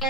Hey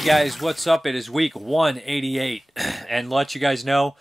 guys, what's up? It is week 188, and let you guys know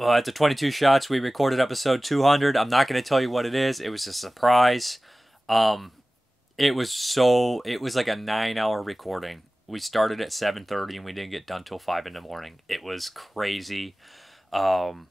uh, at the 22 shots we recorded episode 200. I'm not going to tell you what it is. It was a surprise. Um, it was so it was like a nine hour recording. We started at 7:30 and we didn't get done till five in the morning. It was crazy. Um,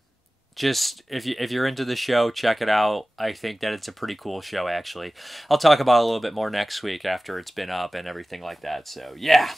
just if you if you're into the show, check it out. I think that it's a pretty cool show actually. I'll talk about a little bit more next week after it's been up and everything like that. So yeah.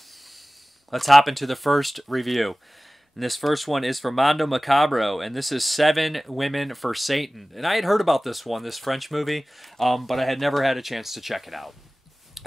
Let's hop into the first review. And this first one is from Mondo Macabro, and this is Seven Women for Satan. And I had heard about this one, this French movie, um, but I had never had a chance to check it out.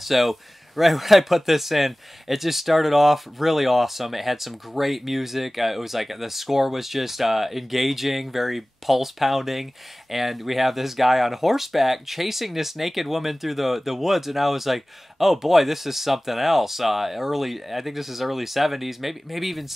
So right when I put this in, it just started off really awesome. It had some great music. Uh, it was like the score was just uh, engaging, very pulse pounding, and we have this guy on horseback chasing this naked woman through the the woods, and I was like, oh boy, this is something else. Uh, early, I think this is early '70s, maybe maybe even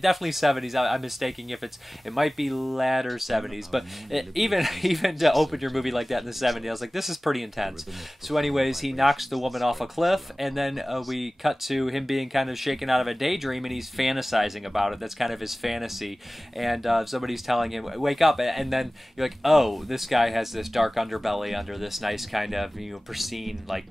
definitely '70s. I, am mistaking if it's it might be latter '70s, but it, even even to open your movie like that in the '70s, I was like, this is pretty intense. So, anyways, he knocks the woman off a cliff, and then uh, we cut to him being kind of shaken out of a daydream, and he's fantasizing about it. That's kind of his fantasy, and uh, somebody's telling him, wake up, and then you're like, oh, this guy has this dark underbelly under this nice kind of you know pristine like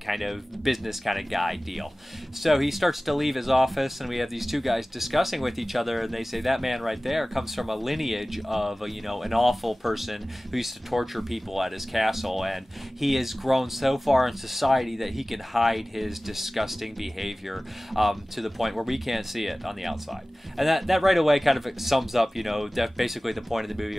kind of business kind of guy deal. So he starts to leave his office, and we have these two guys discussing with each other, and they say that man right there comes from a lineage of a, you know an awful person who used to torture people at his castle, and he has grown so far in society that he can hide his disgusting behavior um, to the point where we can't see it on the outside. And that that right away kind of sums up you know basically the point of the movie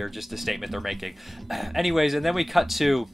or just the statement they're making. Anyways, and then we cut to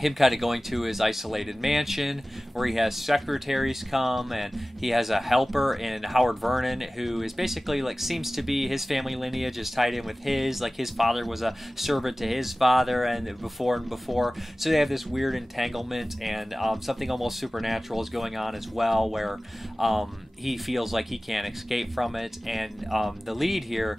him kind of going to his isolated mansion where he has secretaries come and he has a helper in Howard Vernon who is basically like seems to be his family lineage is tied in with his like his father was a servant to his father and before and before. So they have this weird entanglement and um, something almost supernatural is going on as well where um, he feels like he can't escape from it and um, the lead here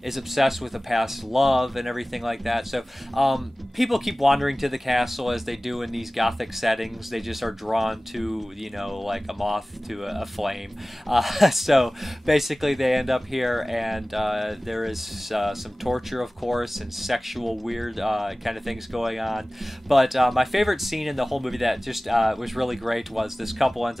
is obsessed with a past love and everything like that. So um, people keep wandering to the castle as they do in these gothic settings. They just are drawn to, you know, like a moth to a, a flame. Uh, so basically, they end up here, and uh, there is uh, some torture, of course, and sexual weird uh, kind of things going on. But uh, my favorite scene in the whole movie that just uh, was really great was this couple ends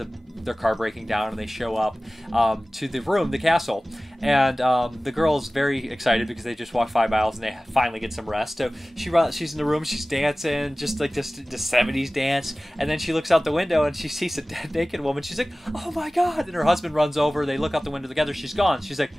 up their car breaking down, and they show up um, to the room, the castle, and um, the girl's very excited because they just walked five miles and they finally get some rest. So she runs, she's in the room, she's dancing, just like this, this 70s dance, and then she looks out the window and she sees a dead naked woman. She's like, "Oh my god!" And her husband runs over. They look out the window together. She's gone. She's like,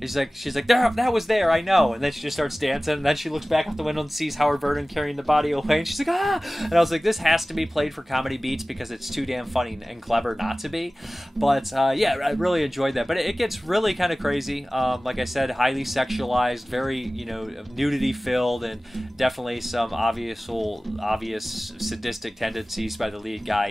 She's like, she's like, there, that was there, I know. And then she just starts dancing, and then she looks back out the window and sees Howard Vernon carrying the body away, and she's like, ah! And I was like, this has to be played for comedy beats because it's too damn funny and clever not to be. But uh, yeah, I really enjoyed that. But it, gets really kind of crazy. Um, like I said, highly sexualized, very you know nudity filled, and definitely some obvious, obvious sadistic tendencies by the lead guy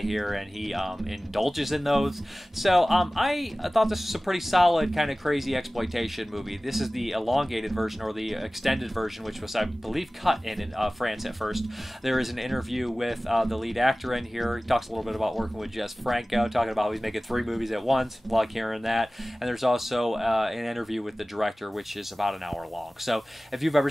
here, and he um, indulges in those. So um, I thought this was a pretty solid kind of crazy exploitation movie. This is the elongated version or the extended version, which was, I believe, cut in, in uh, France at first. There is an interview with uh, the lead actor in here. He talks a little bit about working with Jess Franco, talking about how he's making three movies at once. Like hearing that. And there's also uh, an interview with the director, which is about an hour long. So if you've ever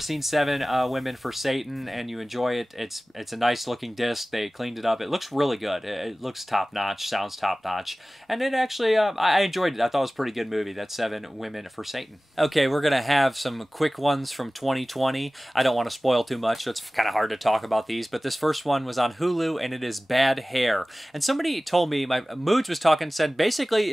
seen Seven uh, Women for Satan and you enjoy it, it's it's a nice looking disc. They cleaned it up. It looks really good. It, it looks top notch. Sounds top notch. And it actually, uh, I enjoyed it. I thought it was a pretty good movie. That's Seven Women for Satan. Okay, we're going to have some quick ones from 2020. I don't want to spoil too much, so it's kind of hard to talk about these, but this first one was on Hulu, and it is Bad Hair. And somebody told me, my Moodz was talking, said, basically,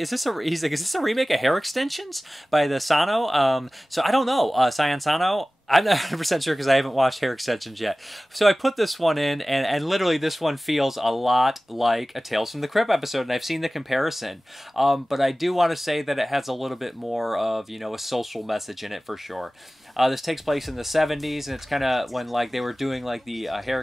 is this a, he's like, is this a remake of Hair Extensions by the Sano? Um, so I don't know, uh, Sion Sono, I'm not 100% sure because I haven't watched Hair Extensions yet. So I put this one in, and, and literally this one feels a lot like a Tales from the Crypt episode, and I've seen the comparison. Um, but I do want to say that it has a little bit more of, you know, a social message in it for sure. Uh, this takes place in the 70s, and it's kind of when like they were doing like the uh, hair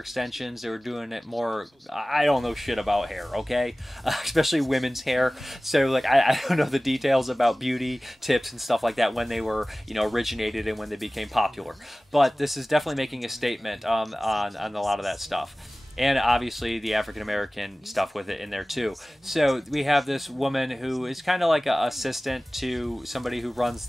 extensions. They were doing it more. I don't know shit about hair, okay, uh, especially women's hair. So like I, I don't know the details about beauty tips and stuff like that when they were you know originated and when they became popular. But this is definitely making a statement um, on on a lot of that stuff and obviously the African American stuff with it in there too. So we have this woman who is kind of like an assistant to somebody who runs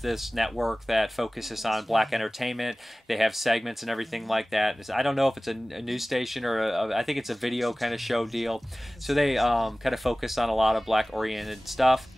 this network that focuses on black entertainment. They have segments and everything like that. I don't know if it's a, a news station or a, a, I think it's a video kind of show deal. So they um, kind of focus on a lot of black oriented stuff.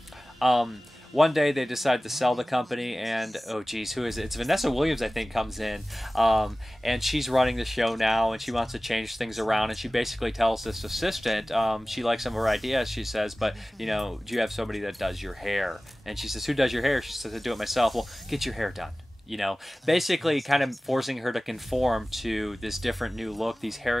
Um, one day they decide to sell the company, and oh geez, who is it? It's Vanessa Williams, I think, comes in, um, and she's running the show now, and she wants to change things around, and she basically tells this assistant, um, she likes some of her ideas, she says, but you know, do you have somebody that does your hair? And she says, who does your hair? She says, I do it myself. Well, get your hair done you know, basically kind of forcing her to conform to this different new look, these hair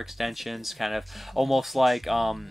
extensions, kind of almost like um,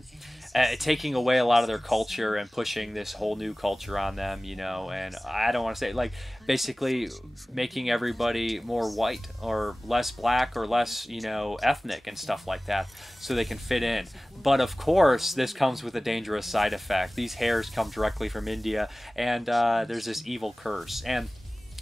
uh, taking away a lot of their culture and pushing this whole new culture on them, you know. And I don't want to say like basically making everybody more white or less black or less, you know, ethnic and stuff like that so they can fit in. But of course, this comes with a dangerous side effect. These hairs come directly from India, and uh, there's this evil curse. And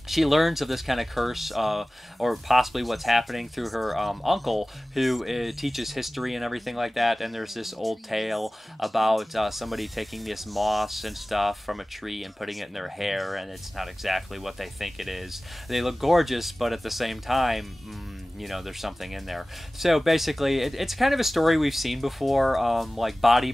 she learns of this kind of curse, uh, or possibly what's happening through her um, uncle, who uh, teaches history and everything like that. And there's this old tale about uh, somebody taking this moss and stuff from a tree and putting it in their hair, and it's not exactly what they think it is. They look gorgeous, but at the same time, mm, you know, there's something in there. So basically, it, it's kind of a story we've seen before, um, like body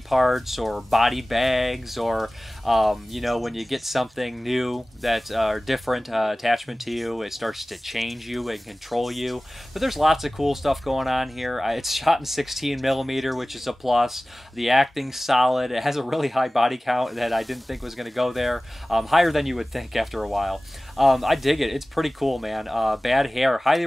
parts or body bags, or um, you know, when you get something new that are different uh, attachment to you. It starts to change you and control you. But there's lots of cool stuff going on here. It's shot in 16 millimeter, which is a plus. The acting's solid. It has a really high body count that I didn't think was going to go there. Um, higher than you would think after a while. Um, I dig it. It's pretty cool, man. Uh, bad hair, highly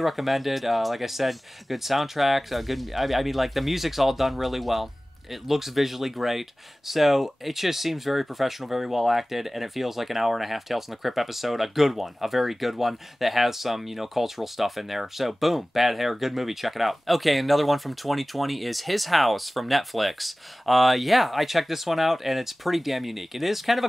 recommended. Uh, like I said, good soundtracks. Uh, good. I, I mean, like the music's all done really well. It looks visually great. So it just seems very professional, very well acted, and it feels like an hour and a half Tales from the Crypt episode. A good one, a very good one that has some, you know, cultural stuff in there. So boom, bad hair, good movie. Check it out. Okay, another one from 2020 is His House from Netflix. Uh, yeah, I checked this one out, and it's pretty damn unique. It is kind of a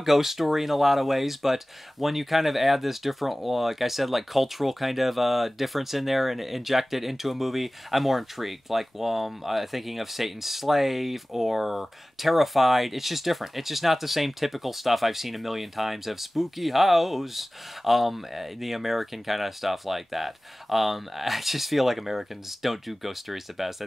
ghost story in a lot of ways, but when you kind of add this different, like I said, like cultural kind of uh, difference in there and inject it into a movie, I'm more intrigued. Like, well, I'm uh, thinking of Satan's Slave or Terrified. It's just different. It's just not the same typical stuff I've seen a million times of spooky house, um, the American kind of stuff like that. Um, I just feel like Americans don't do ghost stories the best. I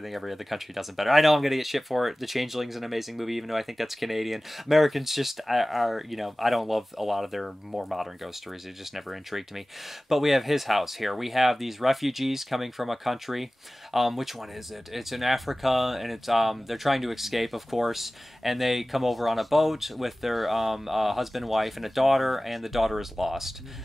think every other country does it better. I know I'm gonna get shit for it. The Changeling's an amazing movie, even though I think that's Canadian. Americans just are, are you know, I don't love a lot of their more modern ghost stories. They just never intrigued me. But we have his house here. We have these refugees coming from a country. Um, which one is it? It's in Africa, and it's um, they're trying to escape, of course, and they come over on a boat with their um, uh, husband, wife, and a daughter, and the daughter is lost.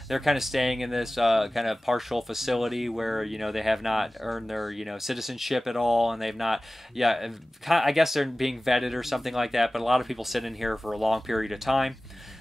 They're kind of staying in this uh, kind of partial facility where you know they have not earned their you know citizenship at all, and they've not, yeah, I guess they're being vetted or something like that. But a lot of people sit in here for a long period of time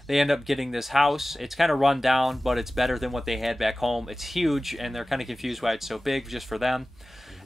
they end up getting this house. It's kind of run down, but it's better than what they had back home. It's huge, and they're kind of confused why it's so big just for them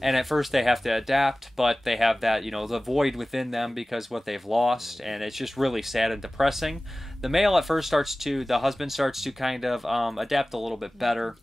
and at first they have to adapt but they have that you know the void within them because what they've lost and it's just really sad and depressing. The male at first starts to the husband starts to kind of um, adapt a little bit better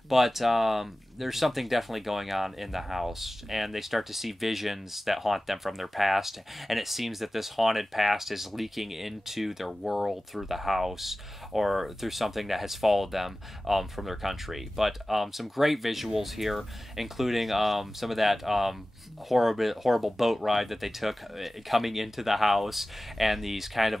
but um, there's something definitely going on in the house and they start to see visions that haunt them from their past and it seems that this haunted past is leaking into their world through the house or through something that has followed them um, from their country. But um, some great visuals here including um, some of that um, horrible horrible boat ride that they took uh, coming into the house and these kind of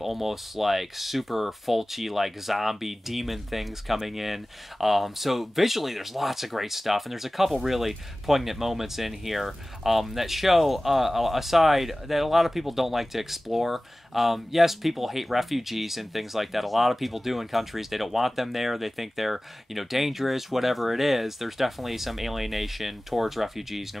almost like super fulchy like zombie demon things coming in. Um, so visually there's lots of great stuff and there's a couple really poignant moments in here um, that show uh, a side that a lot of people don't like to explore um, yes people hate refugees and things like that a lot of people do in countries they don't want them there they think they're you know dangerous whatever it is there's definitely some alienation towards refugees no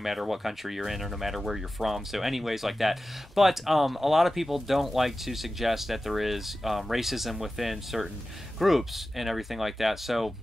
matter what country you're in or no matter where you're from. So, anyways, like that. But um, a lot of people don't like to suggest that there is um, racism within certain groups and everything like that. So,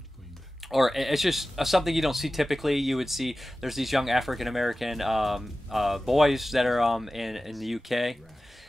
or it's just something you don't see typically. You would see there's these young African American um, uh, boys that are um, in in the UK,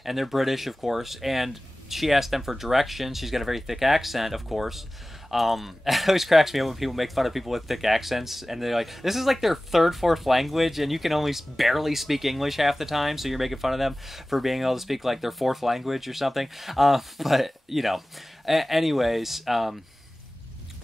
and they're British, of course. And she asked them for directions. She's got a very thick accent, of course. Um, it always cracks me up when people make fun of people with thick accents, and they're like, "This is like their third, fourth language, and you can only barely speak English half the time, so you're making fun of them for being able to speak like their fourth language or something." Uh, but you know, anyways, um,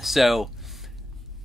so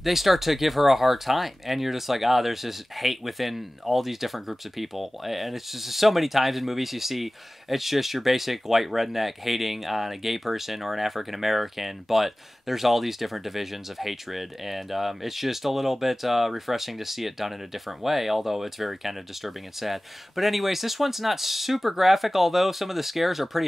they start to give her a hard time and you're just like ah there's this hate within all these different groups of people and it's just so many times in movies you see it's just your basic white redneck hating on a gay person or an african american but there's all these different divisions of hatred and um, it's just a little bit uh, refreshing to see it done in a different way although it's very kind of disturbing and sad. But anyways this one's not super graphic although some of the scares are pretty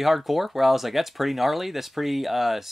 hardcore where i was like that's pretty gnarly that's pretty uh,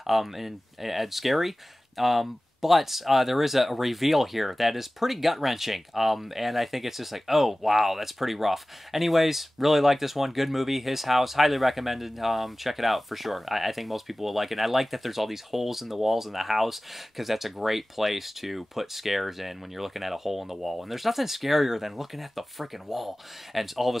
um, and, and scary. Um, but uh, there is a, reveal here that is pretty gut wrenching. Um, and I think it's just like, oh, wow, that's pretty rough. Anyways, really like this one. Good movie. His House. Highly recommended. Um, check it out for sure. I, I, think most people will like it. And I like that there's all these holes in the walls in the house because that's a great place to put scares in when you're looking at a hole in the wall. And there's nothing scarier than looking at the freaking wall and all of a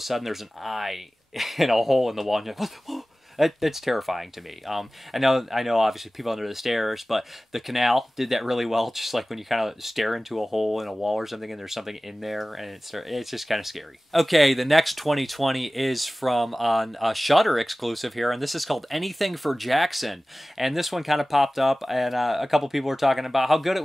sudden there's an eye in a hole in the wall and you're like, that's terrifying to me. Um, I know, I know, obviously people under the stairs, but the canal did that really well. Just like when you kind of stare into a hole in a wall or something, and there's something in there, and it's it's just kind of scary. Okay, the next 2020 is from on a Shudder exclusive here, and this is called Anything for Jackson. And this one kind of popped up, and uh, a couple people were talking about how good it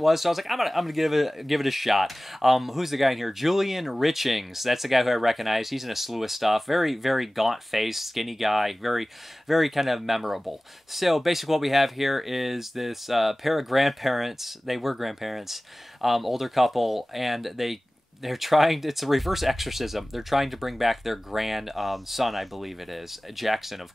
was. So I was like, I'm gonna I'm gonna give it give it a shot. Um, who's the guy in here? Julian Richings. That's the guy who I recognize. He's in a slew of stuff. Very very gaunt face, skinny guy. Very very kind of memorable. So basically, what we have here is this uh, pair of grandparents. They were grandparents, um, older couple, and they they're trying. It's a reverse exorcism. They're trying to bring back their grand um, son, I believe it is Jackson, of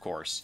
course.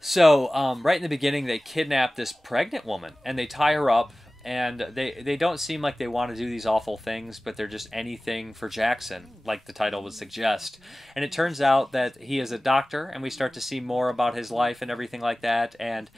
So um, right in the beginning, they kidnap this pregnant woman and they tie her up and they they don't seem like they want to do these awful things, but they're just anything for Jackson, like the title would suggest. And it turns out that he is a doctor, and we start to see more about his life and everything like that. And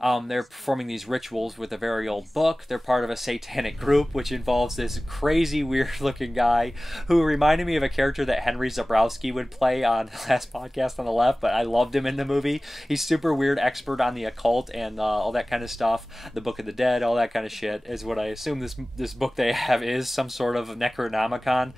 um, they're performing these rituals with a very old book. They're part of a satanic group, which involves this crazy, weird-looking guy who reminded me of a character that Henry Zebrowski would play on the last podcast on the left. But I loved him in the movie. He's super weird, expert on the occult and uh, all that kind of stuff. The Book of the Dead, all that kind of shit is what I assume this this book they have is some sort of Necronomicon.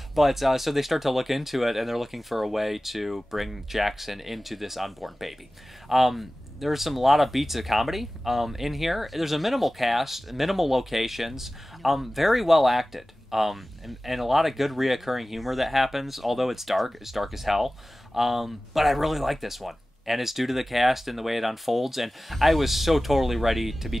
But uh, so they start to look into it, and they're looking for a way to bring Jackson into this unborn baby. Um, there's some a lot of beats of comedy um, in here. There's a minimal cast, minimal locations, um, very well acted, um, and, and, a lot of good reoccurring humor that happens. Although it's dark, it's dark as hell. Um, but I really like this one and it's due to the cast and the way it unfolds. And I was so totally ready to be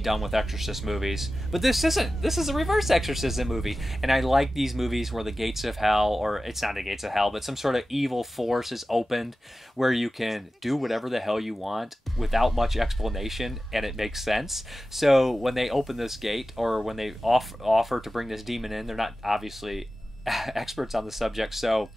done with Exorcist movies, but this isn't. This is a reverse exorcism movie, and I like these movies where the gates of hell, or it's not the gates of hell, but some sort of evil force is opened where you can do whatever the hell you want without much explanation, and it makes sense. So when they open this gate, or when they off, offer to bring this demon in, they're not obviously experts on the subject, so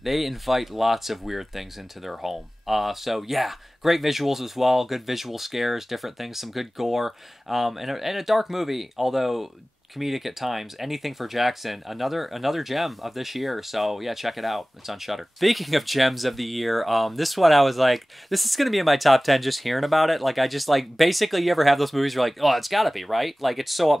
they invite lots of weird things into their home. Uh, so yeah, great visuals as well, good visual scares, different things, some good gore, um, and, a, and a dark movie. Although comedic at times. Anything for Jackson, another another gem of this year. So yeah, check it out. It's on Shudder. Speaking of gems of the year, um, this one I was like, this is gonna be in my top ten. Just hearing about it, like I just like basically you ever have those movies you're like, oh, it's gotta be right. Like it's so up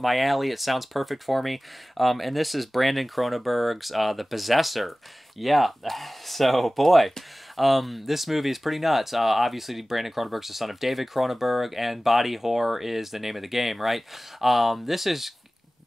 my alley. It sounds perfect for me. Um, and this is Brandon Cronenberg's uh, The Possessor. Yeah, so boy. Um, this movie is pretty nuts. Uh, obviously, Brandon Cronenberg's the son of David Cronenberg, and body horror is the name of the game, right? Um, this is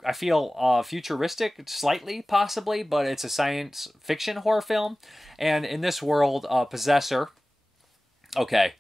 I feel uh, futuristic, slightly possibly, but it's a science fiction horror film. And in this world, uh, Possessor, okay,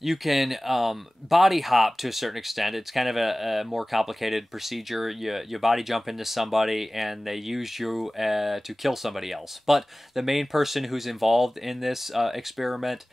you can um, body hop to a certain extent. It's kind of a, a, more complicated procedure. You, you body jump into somebody and they use you uh, to kill somebody else. But the main person who's involved in this uh, experiment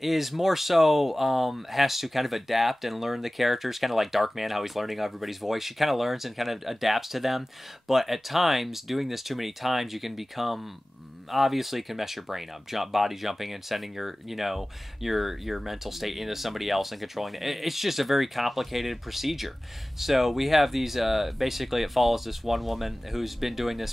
is more so um, has to kind of adapt and learn the characters, kind of like Darkman, how he's learning everybody's voice. She kind of learns and kind of adapts to them. But at times, doing this too many times, you can become obviously can mess your brain up, jump, body jumping and sending your you know your your mental state into somebody else and controlling it. It's just a very complicated procedure. So we have these. Uh, basically, it follows this one woman who's been doing this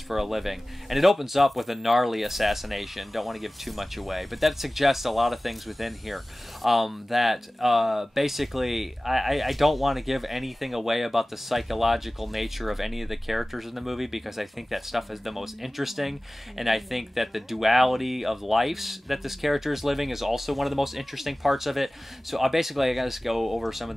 for a living, and it opens up with a gnarly assassination. Don't want to give too much away, but that suggests a lot of things within here. Um, that uh, basically, I, I don't want to give anything away about the psychological nature of any of the characters in the movie because I think that stuff is the most interesting, and I think that the duality of lives that this character is living is also one of the most interesting parts of it. So uh, basically, I got to go over some of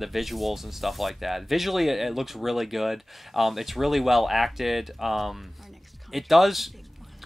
the visuals and stuff like that. Visually, it, it looks really good. Um, it's really well acted. Um, it does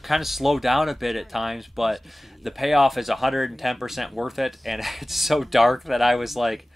kind of slow down a bit at times, but the payoff is 110% worth it. And it's so dark that I was like,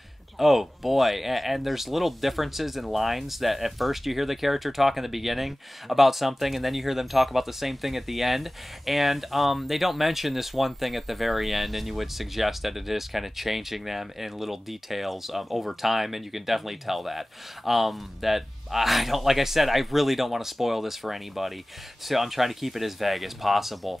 oh boy. And, and, there's little differences in lines that at first you hear the character talk in the beginning about something, and then you hear them talk about the same thing at the end. And um, they don't mention this one thing at the very end, and you would suggest that it is kind of changing them in little details um, over time, and you can definitely tell that. Um, that I don't like I said I really don't want to spoil this for anybody. So I'm trying to keep it as vague as possible.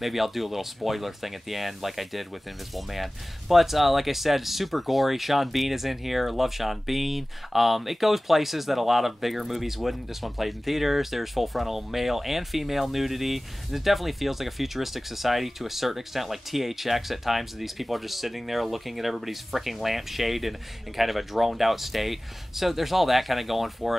Maybe I'll do a little spoiler thing at the end like I did with Invisible Man. But uh, like I said super gory. Sean Bean is in here. Love Sean Bean. Um, it goes places that a lot of bigger movies wouldn't. This one played in theaters. There's full frontal male and female nudity. It definitely feels like a futuristic society to a certain extent like THX at times these people are just sitting there looking at everybody's freaking lampshade in, in kind of a droned out state. So there's all that kind of going for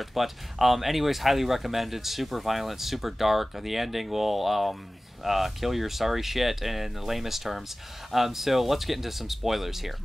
it. But um, anyways, highly recommended. Super violent, super dark. The ending will um, uh, kill your sorry shit in the lamest terms. Um, so let's get into some spoilers here.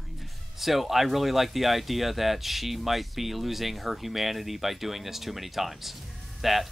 So I really like the idea that she might be losing her humanity by doing this too many times. That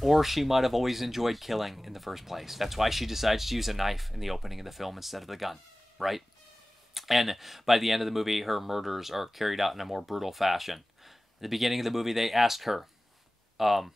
or she might have always enjoyed killing in the first place. That's why she decides to use a knife in the opening of the film instead of the gun, right? And by the end of the movie, her murders are carried out in a more brutal fashion the beginning of the movie, they ask her um,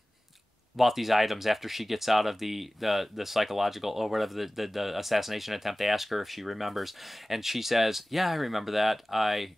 about these items after she gets out of the, the, the psychological or whatever the, the, the assassination attempt. They ask her if she remembers, and she says, "Yeah, I remember that. I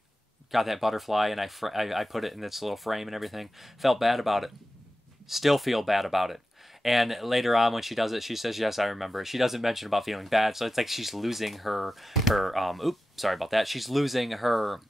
got that butterfly and I, fr- I, I put it in this little frame and everything. Felt bad about it. Still feel bad about it." And later on, when she does it, she says, "Yes, I remember." She doesn't mention about feeling bad, so it's like she's losing her her um. Oop, sorry about that. She's losing her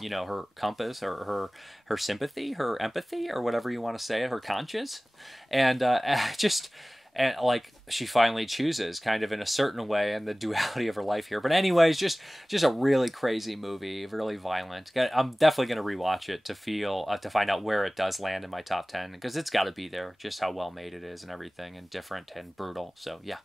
you know her compass or her her sympathy her empathy or whatever you want to say her conscience. And uh, just and like she finally chooses kind of in a certain way and the duality of her life here. But anyways just just a really crazy movie really violent. I'm definitely going to rewatch it to feel uh, to find out where it does land in my top 10 because it's got to be there just how well made it is and everything and different and brutal. So yeah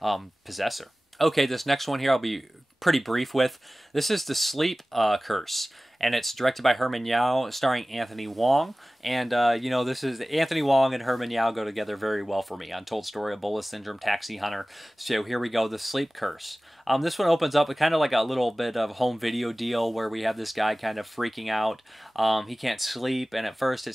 um possessor. Okay this next one here i'll be pretty brief with. This is the sleep uh, curse and it's directed by Herman Yau, starring Anthony Wong. And uh, you know, this is Anthony Wong and Herman Yau go together very well for me. Untold Story, Ebola Syndrome, Taxi Hunter. So here we go, The Sleep Curse. Um, this one opens up with kind of like a little bit of home video deal where we have this guy kind of freaking out. Um, he can't sleep, and at first it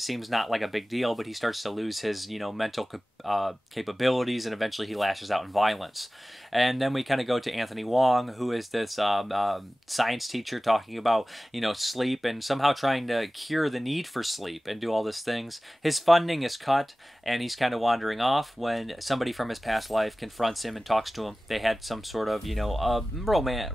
seems not like a big deal, but he starts to lose his you know mental uh, capabilities, and eventually he lashes out in violence. And then we kind of go to Anthony Wong, who is this um, um, science teacher talking about you know sleep and somehow trying to cure the need for sleep and do all these things. His funding is cut, and he's kind of wandering off when somebody from his past life confronts him and talks to him. They had some sort of you know romance,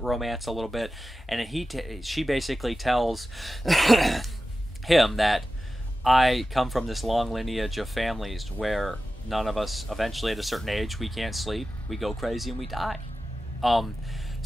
romance a little bit, and he she basically tells him that I come from this long lineage of families where none of us eventually at a certain age we can't sleep, we go crazy and we die. Um,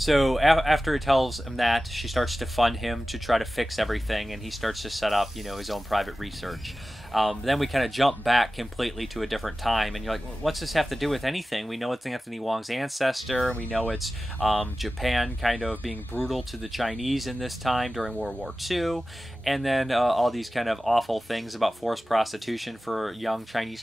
so after it tells him that, she starts to fund him to try to fix everything, and he starts to set up, you know, his own private research. Um, then we kind of jump back completely to a different time, and you're like, what's this have to do with anything? We know it's Anthony Wong's ancestor, and we know it's um, Japan kind of being brutal to the Chinese in this time during World War II, and then uh, all these kind of awful things about forced prostitution for young Chinese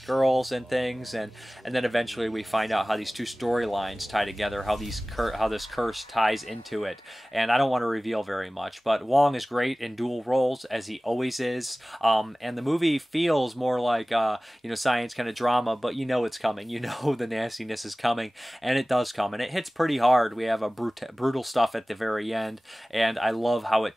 girls and things, and and then eventually we find out how these two storylines tie together, how these how this curse ties into it, and I don't want to reveal very much, but Wong is great in dual roles as he always is, um, and the movie feels more like uh, you know science kind of drama, but you know it's coming, you know the nastiness is coming, and it does come, and it hits pretty hard. We have a brut- brutal stuff at the very end, and I love how it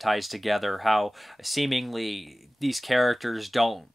ties together, how seemingly these characters don't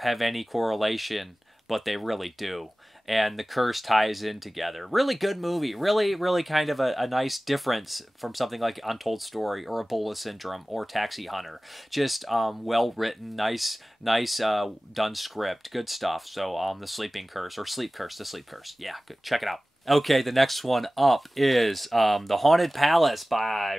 have any correlation, but they really do and the curse ties in together. Really good movie. Really, really kind of a, a nice difference from something like Untold Story or Ebola Syndrome or Taxi Hunter. Just um, well written, nice, nice uh, done script, good stuff. So um, the Sleeping Curse or Sleep Curse, the Sleep Curse. Yeah, good. check it out. Okay, the next one up is um, The Haunted Palace by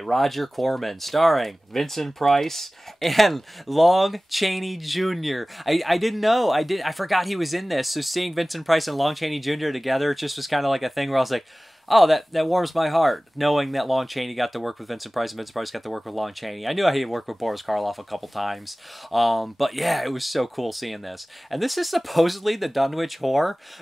Roger Corman, starring Vincent Price and Lon Chaney Jr. I, I didn't know. I did I forgot he was in this. So seeing Vincent Price and Lon Chaney Jr. together just was kind of like a thing where I was like, oh, that, that warms my heart, knowing that Lon Chaney got to work with Vincent Price and Vincent Price got to work with Lon Chaney. I knew he had worked with Boris Karloff a couple times, um, but yeah, it was so cool seeing this. And this is supposedly the Dunwich Horror,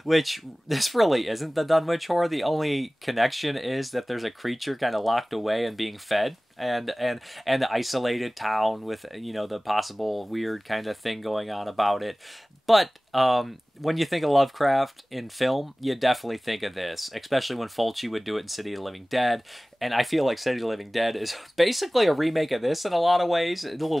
which this really isn't the Dunwich Horror. The only connection is that there's a creature kind of locked away and being fed and and and the isolated town with you know the possible weird kind of thing going on about it but um, when you think of Lovecraft in film, you definitely think of this, especially when Fulci would do it in City of the Living Dead. And I feel like City of the Living Dead is basically a remake of this in a lot of ways. A little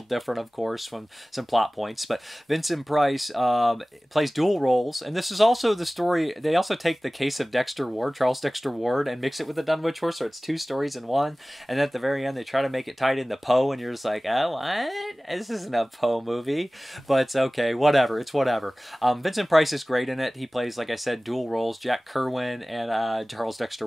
different, of course, from some plot points. But Vincent Price um, plays dual roles. And this is also the story. They also take the case of Dexter Ward, Charles Dexter Ward, and mix it with the Dunwich Horror. So it's two stories in one. And at the very end, they try to make it tied into Poe. And you're just like, oh, what? This isn't a Poe movie. But it's okay. Whatever. It's whatever. Um, Vincent Price is great in it. He plays, like I said, dual roles Jack Curwen and uh, Charles Dexter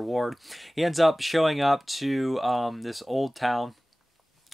Ward. He ends up showing up to um, this old town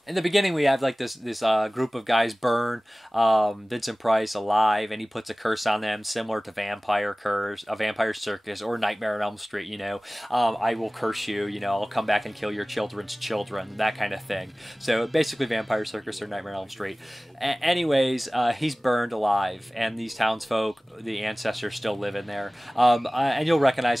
in the beginning we have like this this uh, group of guys burn um, Vincent Price alive, and he puts a curse on them, similar to Vampire Curse, a Vampire Circus, or Nightmare on Elm Street. You know, um, I will curse you. You know, I'll come back and kill your children's children, that kind of thing. So basically, Vampire Circus or Nightmare on Elm Street. A- anyways, uh, he's burned alive, and these townsfolk, the ancestors, still live in there. Um, uh, and you'll recognize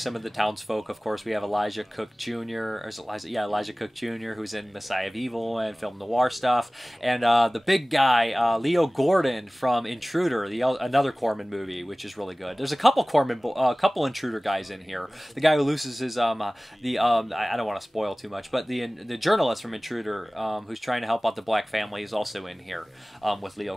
some of the townsfolk. Of course, we have Elijah Cook Jr. Or Elijah? Yeah, Elijah Cook Jr. Who's in Messiah of Evil and film film noir stuff, and uh, the big guy uh, Leo Gordon from Intruder, the another Corman movie, which is really good. There's a couple Corman, a uh, couple Intruder guys in here. The guy who loses his um uh, the um I, I don't want to spoil too much, but the the journalist from Intruder um, who's trying to help out the black family is also in here um, with Leo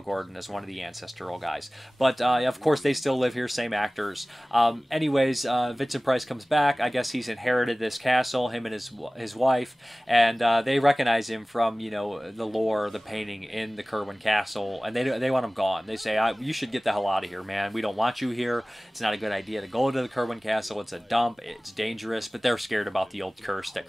Gordon as one of the ancestral guys. But uh, of course they still live here, same actors. Um, anyways, uh, Vincent Price comes back. I guess he's inherited this castle, him and his his wife, and they recognize him from you know the lore, the painting in the Curwen Castle, and they they want him gone. They say, "You should get the hell out of here, man. We don't want you here. It's not a good idea to go to the Curwen Castle. It's a dump. It's dangerous." But they're scared about the old curse that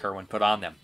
Curwen put on them.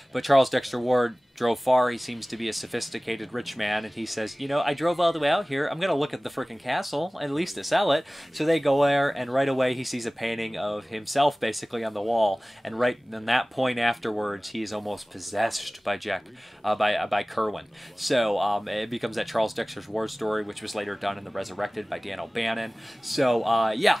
But Charles Dexter Ward drove far. He seems to be a sophisticated rich man, and he says, You know, I drove all the way out here. I'm to look at the freaking castle, at least to sell it. So they go there, and right away he sees a painting of himself basically on the wall. And right in that point afterwards, he is almost possessed by Jack, uh, by, uh, by Curwen. So um, it becomes that Charles Dexter's Ward story, which was later done in The Resurrected by Dan O'Bannon. So uh, yeah,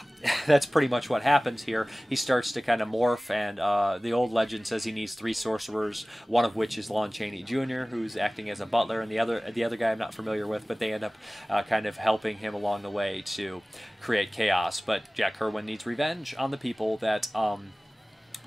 that's pretty much what happens here. He starts to kind of morph, and uh, the old legend says he needs three sorcerers, one of which is Lon Chaney Jr., who's acting as a butler, and the other the other guy I'm not familiar with, but they end up uh, kind of helping him along the way to create chaos. But Jack Curwen needs revenge on the people that um,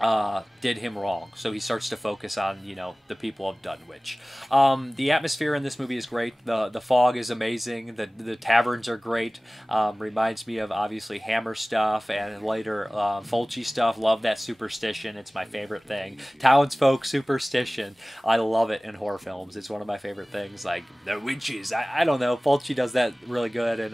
uh, did him wrong. So he starts to focus on, you know, the people of Dunwich. Um, the atmosphere in this movie is great. The the fog is amazing. The the taverns are great. Um, reminds me of obviously Hammer stuff and later uh, Fulci stuff. Love that superstition. It's my favorite thing. Townsfolk superstition. I love it in horror films. It's one of my favorite things. Like the witches. I, I don't know. Fulci does that really good, and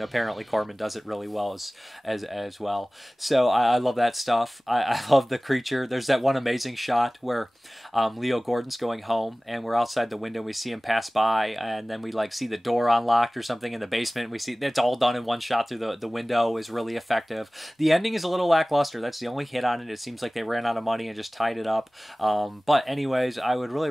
apparently Corman does it really well as as, as well. So I, I love that stuff. I, I love the creature. There's that one amazing shot where um, Leo Gordon's going home and we're outside the window and we see him pass by and then we like see the door unlocked or something in the basement. We see it's all done in one shot through the, the window is really effective. The ending is a little lackluster. That's the only hit on it. It seems like they ran out of money and just tied it up. Um, but anyways, I would really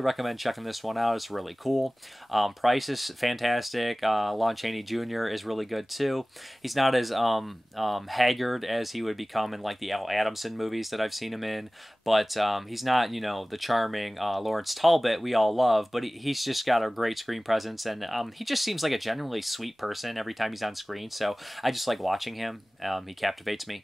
recommend checking this one out. It's really cool. Um, Price is fantastic. Uh, Lon Chaney Jr. is really good too. He's not as um, um, haggard as he would become in like the Al Adamson movies that I've seen him in. But um, he's not, you know, the charming uh, Lawrence Talbot we all love, but he, he's just got a great screen presence, and um, he just seems like a genuinely sweet person every time he's on screen. So I just like watching him. Um, he captivates me.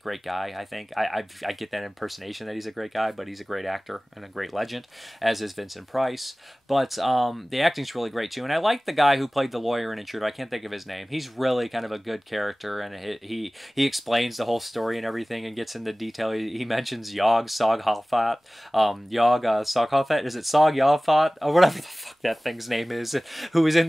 Great guy, I think. I, I, I get that impersonation that he's a great guy, but he's a great actor and a great legend, as is Vincent Price. But um, the acting's really great too, and I like the guy who played the lawyer in Intruder. I can't think of his name. He's really kind of a good character, and he he, he explains the whole story and everything, and gets into detail. He, he mentions Yog Sog Halfat, um, Yog uh, Halfat. Is it Sog Yalfat or whatever the fuck that thing's name is? Who is in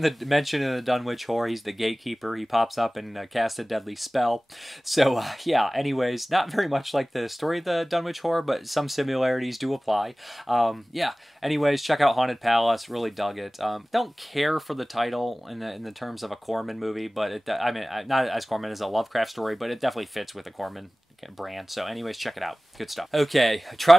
the mentioned in the Dunwich Horror? He's the gatekeeper. He pops up and uh, casts a deadly spell. So uh, yeah. Anyways, not very much like the story of the Dunwich Horror, but some similarities do apply. Um, yeah. Anyways, check out Haunted Palace. Really dug it. Um, don't care for the title in the in the terms of a Corman movie, but it I mean not as Corman as a Lovecraft story, but it definitely fits with a Corman brand. So, anyways, check it out. Good stuff. Okay, I try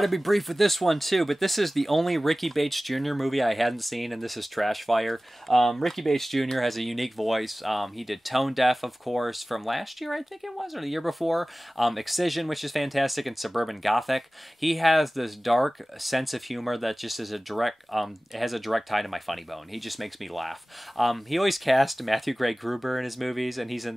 to be brief with this one too, but this is the only Ricky Bates Jr. movie I hadn't seen, and this is Trash Fire. Um, Ricky Bates Jr. has a unique voice. Um, he did Tone Deaf, of course, from last year, I think it was, or the year before. Um, Excision, which is fantastic, and Suburban Gothic. He has this dark sense of humor that just is a direct, um, has a direct tie to my funny bone. He just makes me laugh. Um, he always cast Matthew Gray Gubler in his movies, and he's in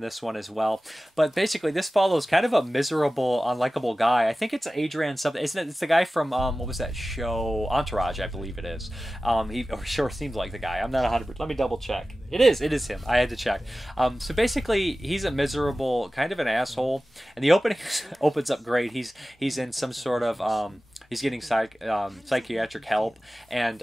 this one as well. But basically, this follows kind of a miserable, unlikable guy. I think it's Adrian something. Isn't it? It's the guy from um, what was that show? Entourage, I believe it is. Um, he or sure seems like the guy. I'm not 100. Let me double check. It is. It is him. I had to check. Um, so basically, he's a miserable kind of an asshole, and the opening opens up great. He's he's in some sort of um he's getting psych, um, psychiatric help, and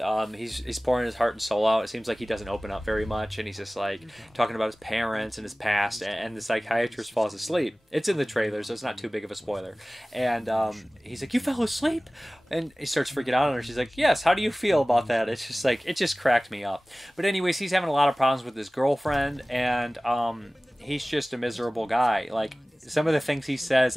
um, he's he's pouring his heart and soul out. It seems like he doesn't open up very much, and he's just like talking about his parents and his past. And, and the psychiatrist falls asleep. It's in the trailer, so it's not too big of a spoiler. And um, he's like, "You fell asleep," and he starts freaking out on her. She's like, "Yes, how do you feel about that?" It's just like it just cracked me up. But anyways, he's having a lot of problems with his girlfriend, and um, he's just a miserable guy. Like some of the things he says,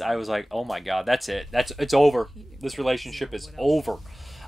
I was like, oh my god, that's it. That's it's over. This relationship is over.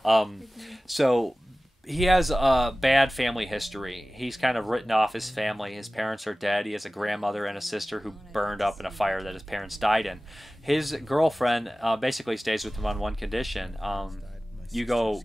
Um, so he has a bad family history. He's kind of written off his family. His parents are dead. He has a grandmother and a sister who burned up in a fire that his parents died in. His girlfriend uh, basically stays with him on one condition: um, you go,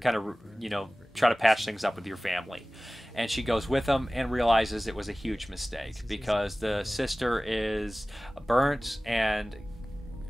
kind of, you know, try to patch things up with your family and she goes with him and realizes it was a huge mistake because the sister is burnt and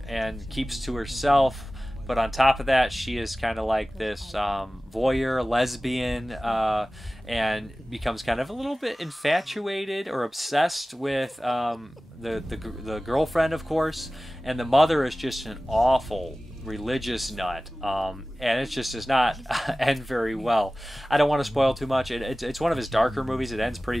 and keeps to herself. But on top of that she is kind of like this um, voyeur lesbian uh, and becomes kind of a little bit infatuated or obsessed with um, the, the, the girlfriend of course. And the mother is just an awful religious nut, um, and it just does not end very well. I don't want to spoil too much. It, it's, it's one of his darker movies. It ends pretty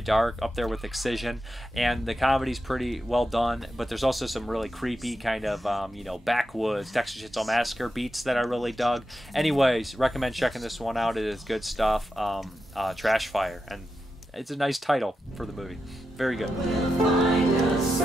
dark, up there with Excision, and the comedy's pretty well done. But there's also some really creepy kind of um, you know backwoods Texas Chainsaw Massacre beats that I really dug. Anyways, recommend checking this one out. It is good stuff. Um, uh, Trash Fire, and it's a nice title for the movie. Very good.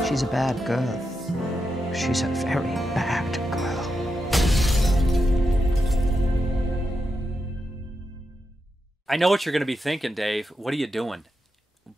She's a bad girl. She's a very bad girl. I know what you're going to be thinking, Dave. What are you doing?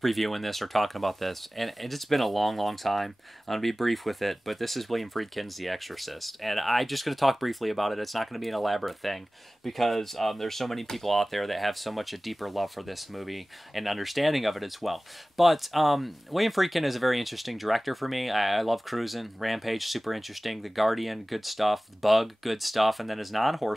Reviewing this or talking about this, and it's been a long, long time. I'm gonna be brief with it, but this is William Friedkin's The Exorcist, and I'm just gonna talk briefly about it. It's not gonna be an elaborate thing because um, there's so many people out there that have so much a deeper love for this movie and understanding of it as well. But um, William Friedkin is a very interesting director for me. I, I love Cruising, Rampage, super interesting. The Guardian, good stuff. Bug, good stuff, and then his non-horror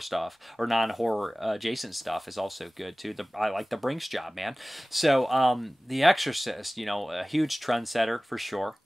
stuff or non-horror uh, adjacent stuff is also good too. The, I like the Brinks job, man. So um, the Exorcist, you know, a huge trendsetter for sure.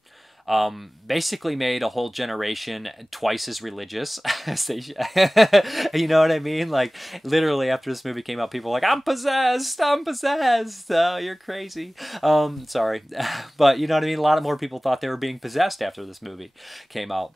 Um, basically made a whole generation twice as religious as they, you know what I mean? Like literally after this movie came out, people were like, "I'm possessed, I'm possessed, oh, you're crazy." Um, sorry, but you know what I mean. A lot of more people thought they were being possessed after this movie came out.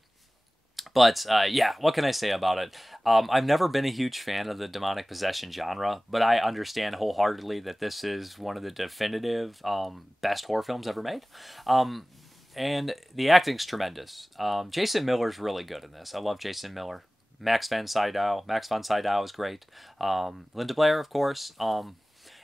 But uh, yeah, what can I say about it? Um, I've never been a huge fan of the demonic possession genre, but I understand wholeheartedly that this is one of the definitive um, best horror films ever made. Um, and the acting's tremendous. Um, Jason Miller's really good in this. I love Jason Miller. Max van Sydow. Max von Sydow is great. Um, Linda Blair, of course. Um,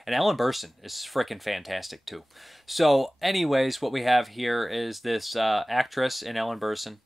and Ellen Burstyn is freaking fantastic too. So, anyways, what we have here is this uh, actress in Ellen Burstyn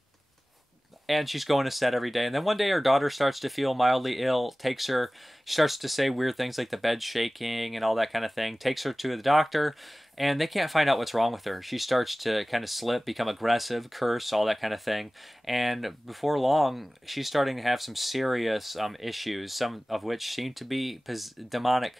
and she's going to set every day. And then one day her daughter starts to feel mildly ill, takes her, starts to say weird things like the bed shaking and all that kind of thing, takes her to the doctor, and they can't find out what's wrong with her. She starts to kind of slip, become aggressive, curse, all that kind of thing. And before long, she's starting to have some serious um, issues, some of which seem to be demonic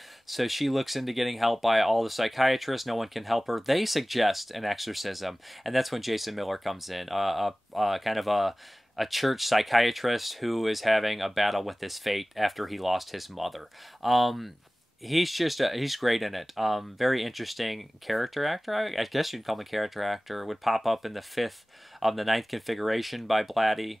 so she looks into getting help by all the psychiatrists. No one can help her. They suggest an exorcism, and that's when Jason Miller comes in, uh, uh, uh, kind of a a church psychiatrist who is having a battle with his fate after he lost his mother. Um, he's just a, he's great in it. Um, very interesting character actor. I, I, guess you'd call him a character actor. Would pop up in the fifth, um, the ninth configuration by Blatty.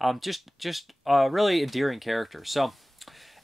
Um, just just a really endearing character. So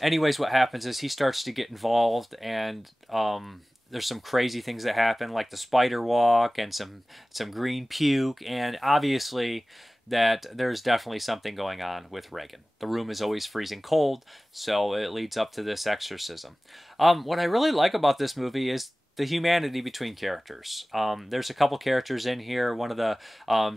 anyways, what happens is he starts to get involved, and um, there's some crazy things that happen, like the spider walk and some some green puke, and obviously that there's definitely something going on with Regan. The room is always freezing cold, so it leads up to this exorcism. Um, what I really like about this movie is the humanity between characters. Um, there's a couple characters in here. One of the um,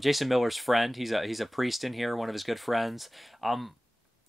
Jason Miller's friend. He's a he's a priest in here. One of his good friends. Um,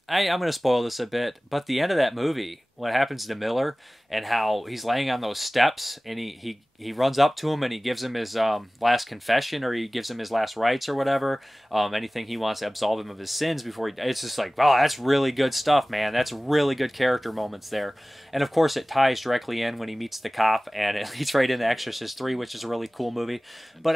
I, I'm going to spoil this a bit, but the end of that movie, what happens to Miller and how he's laying on those steps and he, he, he runs up to him and he gives him his um, last confession or he gives him his last rites or whatever, um, anything he wants to absolve him of his sins before he. It's just like, wow, that's really good stuff, man. That's really good character moments there. And of course, it ties directly in when he meets the cop and it leads right into Exorcist 3, which is a really cool movie. But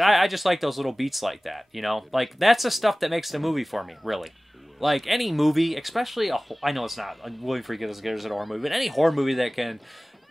I, I just like those little beats like that, you know? Like, that's the stuff that makes the movie for me, really. Like any movie, especially a, I know it's not uh, William Friedkin as good as a horror movie, but any horror movie that can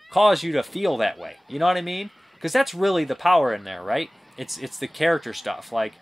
cause you to feel that way. You know what I mean? Because that's really the power in there, right? It's it's the character stuff. Like,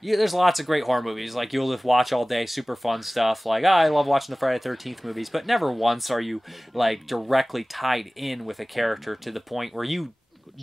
you, there's lots of great horror movies. Like you'll just watch all day, super fun stuff. Like oh, I love watching the Friday Thirteenth movies, but never once are you like directly tied in with a character to the point where you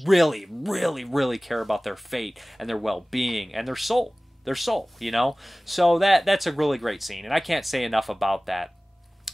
really, really, really care about their fate and their well-being and their soul their soul, you know? So that that's a really great scene, and I can't say enough about that.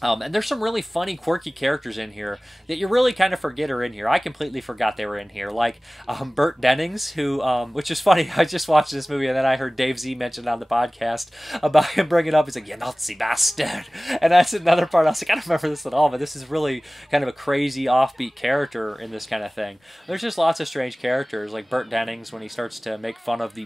Um, and there's some really funny, quirky characters in here that you really kind of forget are in here. I completely forgot they were in here, like um, Dennings, who, um, which is funny. I just watched this movie and then I heard Dave Z mentioned on the podcast about him bringing up. He's like, "You Nazi bastard," and that's another part. I was like, I don't remember this at all, but this is really kind of a crazy, offbeat character in this kind of thing. There's just lots of strange characters, like Bert Dennings when he starts to make fun of the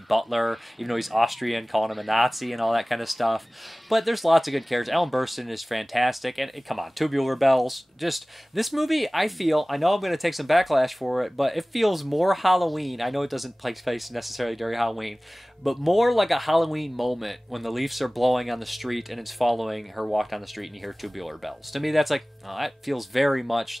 butler, even though he's Austrian, calling him a Nazi and all that kind of stuff. But there's lots of good characters. Ellen Burstyn is fantastic, and, and come on, Tubular Bells. Just this movie, I feel. I know I'm going to take some backlash for it, but it feels more Halloween. I know it doesn't take place necessarily during Halloween, but more like a Halloween moment when the leaves are blowing on the street and it's following her walk down the street and you hear tubular bells. To me, that's like, oh, that feels very much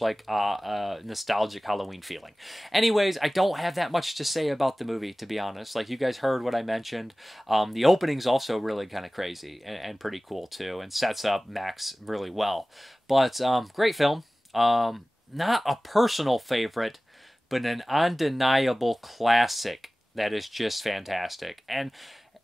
like a, a nostalgic Halloween feeling. Anyways, I don't have that much to say about the movie, to be honest. Like, you guys heard what I mentioned. Um, the opening's also really kind of crazy and, and, pretty cool, too, and sets up Max really well. But um, great film. Um, not a personal favorite, but an undeniable classic that is just fantastic. And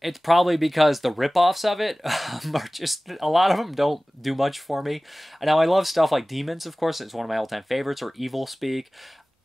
it's probably because the ripoffs of it um, are just a lot of them don't do much for me. Now I love stuff like Demons, of course, it's one of my all-time favorites, or Evilspeak.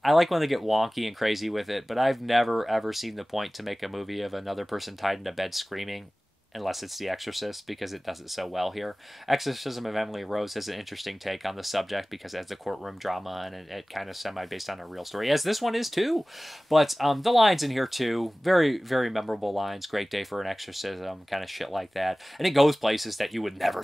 I like when they get wonky and crazy with it, but I've never ever seen the point to make a movie of another person tied in a bed screaming unless it's The Exorcist because it does it so well here. Exorcism of Emily Rose has an interesting take on the subject because it has a courtroom drama and it, it kind of semi based on a real story, as this one is too. But um, the lines in here too, very very memorable lines. Great day for an exorcism, kind of shit like that, and it goes places that you would never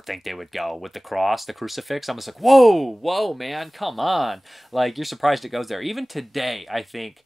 think they would go with the cross, the crucifix. I'm just like, whoa, whoa, man, come on! Like you're surprised it goes there. Even today, I think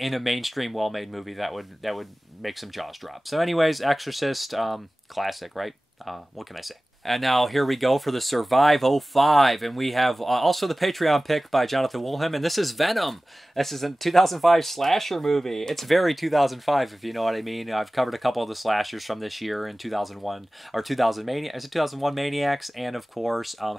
in a mainstream well-made movie that would that would make some jaws drop. So, anyways, Exorcist, um, classic, right? Uh, what can I say? And now here we go for the Survive 05. And we have uh, also the Patreon pick by Jonathan Woolham. And this is Venom. This is a 2005 slasher movie. It's very 2005, if you know what I mean. I've covered a couple of the slashers from this year in 2001, or 2000 Maniacs. Is it 2001 Maniacs? And of course, um,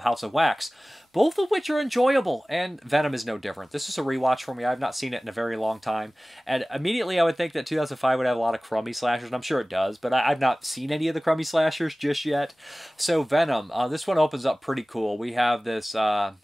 House of Wax both of which are enjoyable. And Venom is no different. This is a rewatch for me. I've not seen it in a very long time. And immediately I would think that 2005 would have a lot of crummy slashers, and I'm sure it does, but I, have not seen any of the crummy slashers just yet. So, Venom, uh, this one opens up pretty cool. We have this. Uh,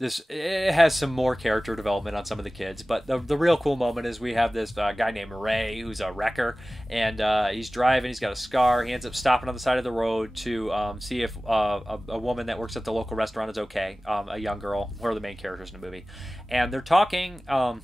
this it has some more character development on some of the kids. But the, the real cool moment is we have this uh, guy named Ray who's a wrecker, and uh, he's driving. He's got a scar. He ends up stopping on the side of the road to um, see if uh, a, a, woman that works at the local restaurant is okay. Um, a young girl, one of the main characters in the movie, and they're talking. Um,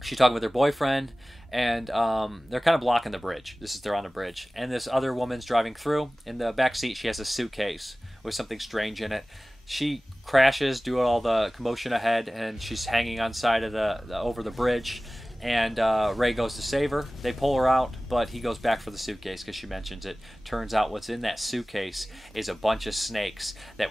she's talking with her boyfriend and um, they're kind of blocking the bridge. This is they're on a bridge, and this other woman's driving through. In the back seat, she has a suitcase with something strange in it. She crashes, doing all the commotion ahead, and she's hanging on side of the, the over the bridge and uh, Ray goes to save her. They pull her out, but he goes back for the suitcase because she mentions it. Turns out what's in that suitcase is a bunch of snakes that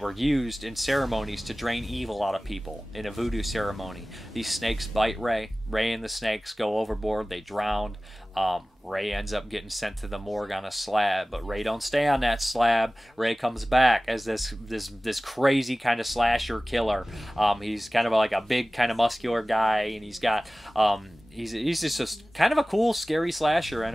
were used in ceremonies to drain evil out of people in a voodoo ceremony. These snakes bite Ray. Ray and the snakes go overboard. They drown. Um, Ray ends up getting sent to the morgue on a slab, but Ray don't stay on that slab. Ray comes back as this this this crazy kind of slasher killer. Um, he's kind of like a big kind of muscular guy, and he's got um, he's he's just kind of a cool, scary slasher, and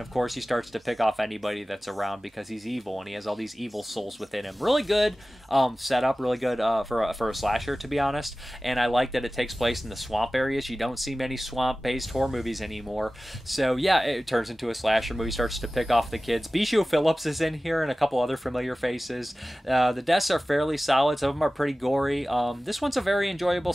of course he starts to pick off anybody that's around because he's evil and he has all these evil souls within him. Really good um, setup, really good uh, for a, for a slasher to be honest. And I like that it takes place in the swamp areas. You don't see many swamp-based horror movies anymore, so yeah, it turns into a slasher movie. Starts to pick off the kids. Bijou Phillips is in here and a couple other familiar faces. Uh, the deaths are fairly solid. Some of them are pretty gory. Um, this one's a very enjoyable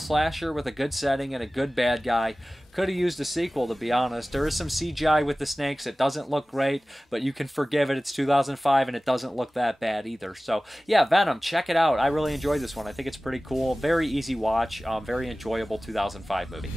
slasher with a good setting and a good bad guy. Could have used a sequel, to be honest. There is some CGI with the snakes. It doesn't look great, but you can forgive it. It's 2005, and it doesn't look that bad either. So, yeah, Venom, check it out. I really enjoyed this one. I think it's pretty cool. Very easy watch. Um, very enjoyable 2005 movie.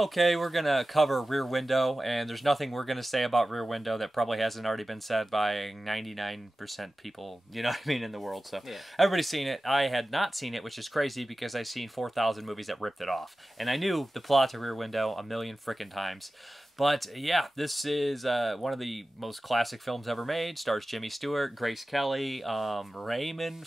Okay, we're gonna cover Rear Window, and there's nothing we're gonna say about Rear Window that probably hasn't already been said by 99% people, you know what I mean, in the world. So Yeah. everybody's seen it. I had not seen it, which is crazy because I've seen 4,000 movies that ripped it off, and I knew the plot to Rear Window a million frickin' times. But yeah, this is uh, one of the most classic films ever made. Stars Jimmy Stewart, Grace Kelly, um, Raymond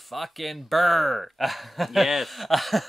fucking Burr. Yes.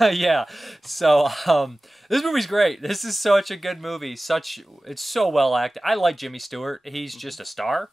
yeah. So um, this movie's great. This is such a good movie. Such it's so well acted. I like Jimmy Stewart. He's just a star.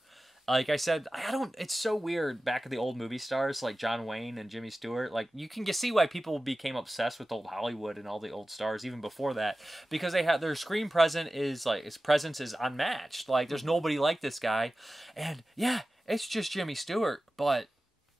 Like I said, I don't. It's so weird. Back in the old movie stars like John Wayne and Jimmy Stewart, like you can just see why people became obsessed with old Hollywood and all the old stars even before that because they have their screen present is like his presence is unmatched. Like there's nobody like this guy, and yeah, it's just Jimmy Stewart, but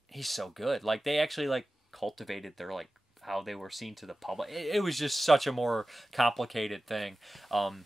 he's so good. Like they actually like cultivated their like how they were seen to the public. It, it was just such a more complicated thing. Um,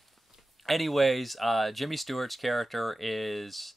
anyways, uh, Jimmy Stewart's character is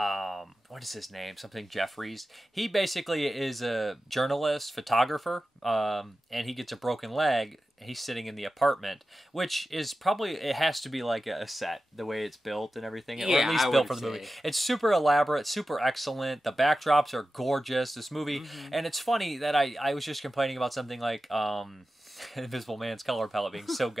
um, what is his name? Something Jeffries. He basically is a journalist, photographer, um, and he gets a broken leg. He's sitting in the apartment, which is probably it has to be like a, set, the way it's built and everything, or at least I built for the movie. It's super elaborate, super excellent. The backdrops are gorgeous. This movie, Mm-hmm. and it's funny that I I was just complaining about something like um. Invisible Man's color palette being so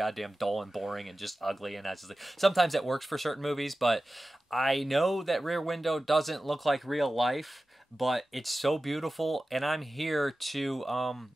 goddamn dull and boring and just ugly, and that's just like, sometimes that works for certain movies, but I know that Rear Window doesn't look like real life, but it's so beautiful, and I'm here to um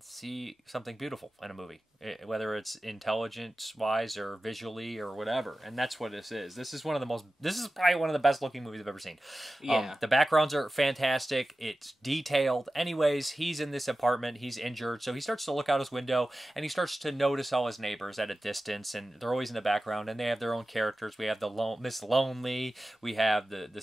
see something beautiful in a movie, whether it's intelligence wise or visually or whatever. And that's what this is. This is one of the most. This is probably one of the best looking movies I've ever seen. Um, Yeah. the backgrounds are fantastic. It's detailed. Anyways, he's in this apartment. He's injured, so he starts to look out his window and he starts to notice all his neighbors at a distance, and they're always in the background, and they have their own characters. We have the lone, Miss Lonely, we have the the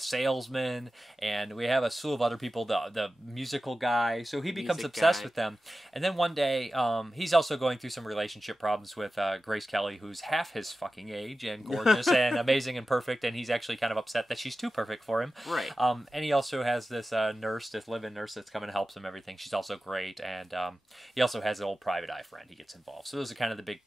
salesman, and we have a slew of other people. The the musical guy. So he becomes Music obsessed guy. with them. And then one day, um, he's also going through some relationship problems with uh, Grace Kelly, who's half his fucking age and gorgeous and amazing and perfect, and he's actually kind of upset that she's too perfect for him. Right. Um, and he also has this uh, nurse, this live-in nurse that's come and helps him everything. She's also great, and um, he also has an old private eye friend. He gets involved. So those are kind of the big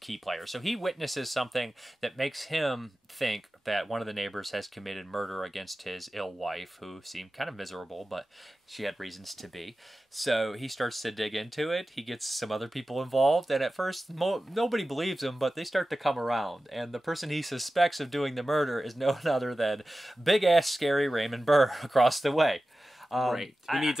key players. So he witnesses something that makes him think that one of the neighbors has committed murder against his ill wife, who seemed kind of miserable, but she had reasons to be. So he starts to dig into it. He gets some other people involved, and at first mo- nobody believes him, but they start to come around, and the person he suspects of doing the murder is no other than big ass scary Raymond Burr across the way. Um, right. He I- needs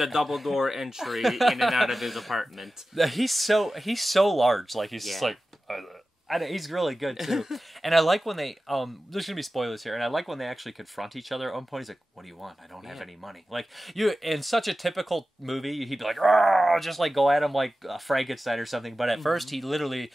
a double door entry in and out of his apartment. He's so he's so large, like he's just like. uh, I know, he's really good too, and I like when they um. There's gonna be spoilers here, and I like when they actually confront each other at one point. He's like, "What do you want? I don't have any money." Like you in such a typical movie, he'd be like, "Oh," just like go at him like uh, Frankenstein or something. But at first, he literally,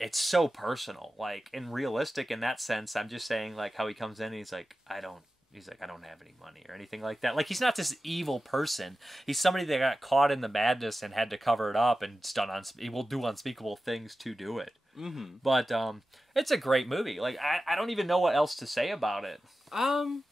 it's so personal, like and realistic in that sense. I'm just saying like how he comes in, and he's like, "I don't." He's like, I don't have any money or anything like that. Like he's not this evil person. He's somebody that got caught in the madness and had to cover it up and done. Uns- he will do unspeakable things to do it. Mm-hmm. But um, it's a great movie. Like I, I don't even know what else to say about it. Um,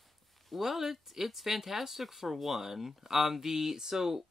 well, it's it's fantastic for one. Um, the so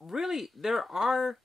really there are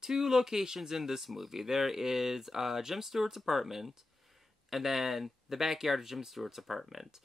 two locations in this movie. There is uh, Jim Stewart's apartment, and then the backyard of Jim Stewart's apartment.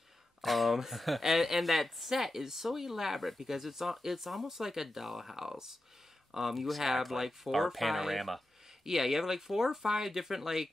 Um, and and that set is so elaborate because it's it's almost like a dollhouse. Um, you have like four Our or five. panorama. Yeah, you have like four or five different like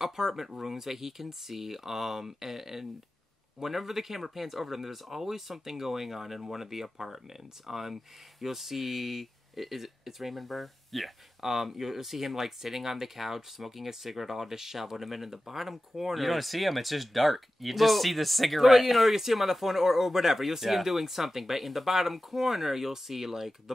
apartment rooms that he can see. Um, and, and whenever the camera pans over them, there's always something going on in one of the apartments. Um, you'll see. Is it, it's Raymond Burr? Yeah. Um, you'll, you'll see him like sitting on the couch, smoking a cigarette, all disheveled, and then in the bottom corner, You don't see him. It's just dark. You just Well, see the well, cigarette. you know, you see him on the phone or, or whatever. You'll see Yeah. him doing something, but in the bottom corner, you'll see like the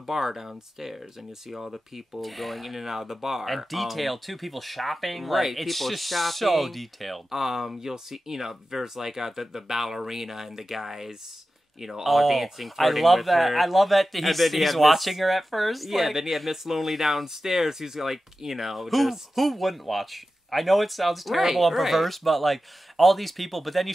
bar downstairs, and you'll see all the people going in and out of the bar. and Um, detailed too. People shopping. right, Like, it's people just so detailed. Um, you'll see, you know, there's like uh, the the ballerina and the guys, you know, all Oh, dancing. I love that. her. I love that he's, he's watching Miss- her at first. Yeah, like, then you have Miss Lonely downstairs, who's like, you know, who just who wouldn't watch? I know it sounds terrible Right, and right. perverse, but like all these people. But then you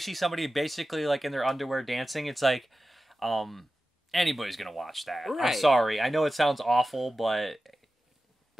see somebody basically like in their underwear dancing. It's like, um, anybody's gonna watch that. I'm sorry. I know it sounds awful, but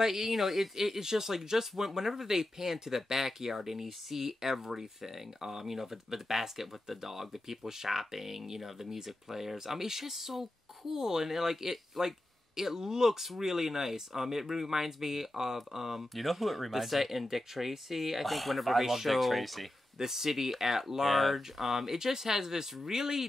But you know, it, it it's just like just when, whenever they pan to the backyard and you see everything, um, you know, with, with the basket with the dog, the people shopping, you know, the music players. I mean, it's just so cool and it, like it like it looks really nice. Um, it reminds me of um you know who it reminds the set me. in Dick Tracy. I think Oh, whenever I they show Tracy. the city at large, um, it just has this really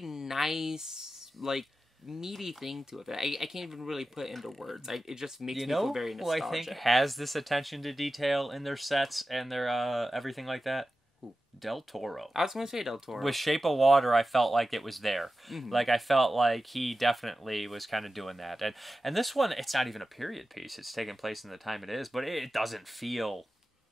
nice like needy thing to it that I, I can't even really put into words. I, it just makes You me know feel very who I nostalgic. think has this attention to detail in their sets and their uh, everything like that? Who? Del Toro. I was going to say Del Toro. With Shape of Water, I felt like it was there. Mhm. Like I felt like he definitely was kind of doing that. And and this one, it's not even a period piece. It's taking place in the time it is, but it doesn't feel.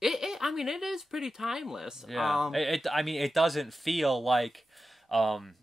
It, it, I mean, it is pretty timeless. Yeah. Um, it, it. I mean, it doesn't feel like, um,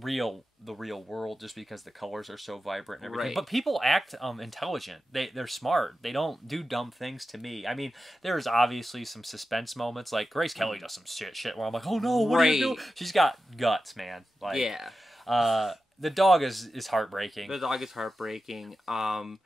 real the real world just because the colors are so vibrant and everything. Right. But people act um intelligent. They they're smart. They don't do dumb things to me. I mean, there's obviously some suspense moments. Like Grace Kelly does some shit shit where I'm like, oh no, what are you Right. doing? She's got guts, man. Like yeah, Uh, the dog is is heartbreaking. the dog is heartbreaking. Um,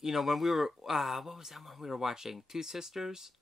you know, when we were, uh, what was that one we were watching? Two Sisters,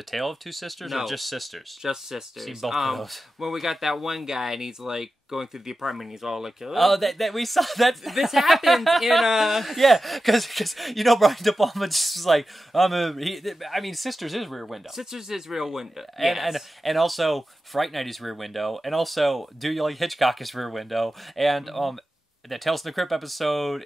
The Tale of Two Sisters No. or just Sisters? just sisters. Seen both of um, those. When we got that one guy and he's like going through the apartment, and he's all like, Oh, that, that we saw that. this happened in uh yeah, because you know Brian De Palma just was like I'm a. He, I mean, Sisters is Rear Window. Sisters is Real Window. And, and and also Fright Night is Rear Window, and also Do You Like Hitchcock is Rear Window, and Mm-hmm. um the Tales from the Crypt episode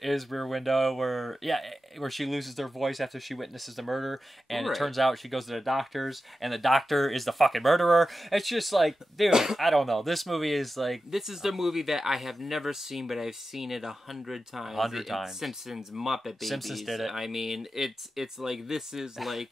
is Rear Window, where yeah, where she loses her voice after she witnesses the murder, and Right. it turns out she goes to the doctors, and the doctor is the fucking murderer. It's just like, dude, I don't know. This movie is like This is the uh, movie that I have never seen, but I've seen it a hundred times. 100 It's times. Simpsons, Muppet Babies. Simpsons did it. I mean, it's it's like this is like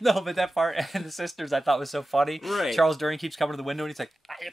no, but that part and the sisters I thought was so funny. Right. Charles Durning keeps coming to the window and he's like, "I- I-"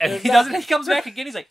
and And he doesn't. He comes back again. He's like,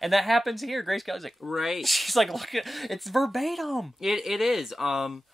and that happens here. Grace Kelly's like, right. she's like, look it's verbatim. It it is. Um,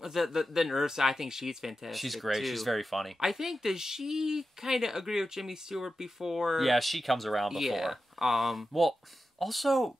the the, the nurse, I think she's fantastic. She's great. too. She's very funny. I think does she kind of agree with Jimmy Stewart before? Yeah, she comes around before. Yeah. Um. Well, also,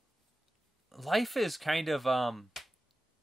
life is kind of um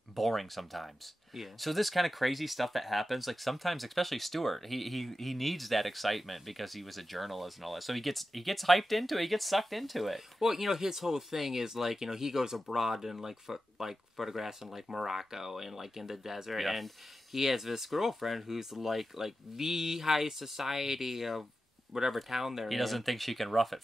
boring sometimes. Yeah. So this kind of crazy stuff that happens, like sometimes, especially Stewart, he he he needs that excitement because he was a journalist and all that. So he gets he gets hyped into it. He gets sucked into it. Well, you know, his whole thing is like, you know, he goes abroad and like pho- like photographs in like Morocco and like in the desert, Yeah. and he has this girlfriend who's like like the high society of whatever town they're He in. doesn't think she can rough it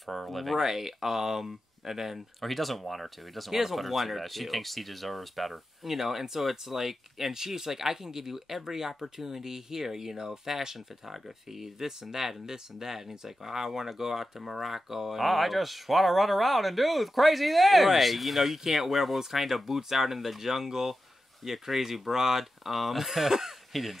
for a living, right. Um, and then or he doesn't want her to. He doesn't He want doesn't to put her want her that. She thinks he deserves better. you know, and so it's like, and she's like, I can give you every opportunity here, you know, fashion photography, this and that, and this and that. And he's like, oh, I want to go out to Morocco. And, Oh, I you know, just want to run around and do crazy things. right. You know, you can't wear those kind of boots out in the jungle. You crazy broad. Um, he didn't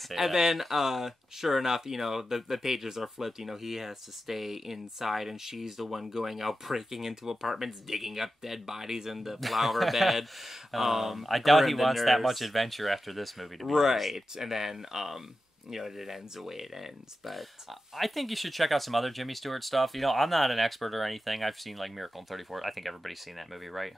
say and that. then, uh, sure enough, you know, the the pages are flipped. You know, he has to stay inside, and she's the one going out, breaking into apartments, digging up dead bodies in the flower bed. um, I doubt he wants that much adventure after this movie. To be honest. Right, and then um, you know, it ends the way it ends. But I think you should check out some other Jimmy Stewart stuff. You know, I'm not an expert or anything. I've seen like Miracle in 34. I think everybody's seen that movie, right,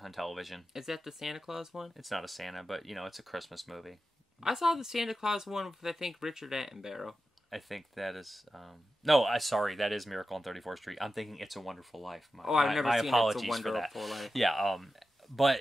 on television. is that the Santa Claus one? It's not a Santa, but you know, it's a Christmas movie. I saw the Santa Claus one with I think Richard Attenborough. I think that is. Um, no, I sorry, that is Miracle on 34th Street. I'm thinking It's a Wonderful Life. My, Oh, I've my- never my seen apologies It's a for that. Wonderful Life. Yeah, um, but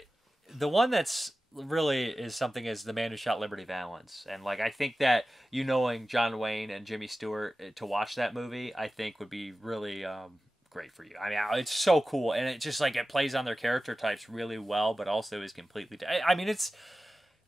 the one that's really is something is the man who shot Liberty Valance, and like I think that you knowing John Wayne and Jimmy Stewart uh, to watch that movie, I think would be really um, great for you. I mean, it's so cool, and it just like it plays on their character types really well, but also is completely. I, I mean, it's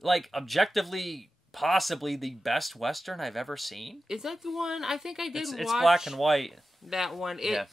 like objectively possibly the best western I've ever seen. Is that the one? I think I did It's, watch it's black and white. that one. It Yeah.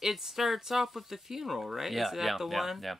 it starts off with the funeral, right? Yeah, Is that yeah, the yeah, one? yeah.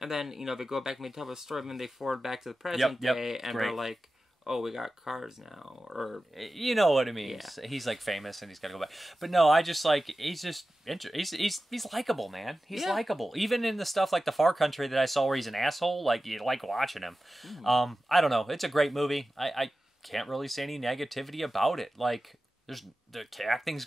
And then you know they go back and they tell the story, and then they forward back to the present Yep, yep, day, and great. they're like, "Oh, we got cars now," or you know what it means. He's like famous and he's got to go back. But no, I just like he's just inter- he's he's he's likable, man. He's Yeah. likable. Even in the stuff like the Far Country that I saw where he's an asshole, like you like watching him. Hmm. Um, I don't know. It's a great movie. I I can't really say any negativity about it. Like there's the acting's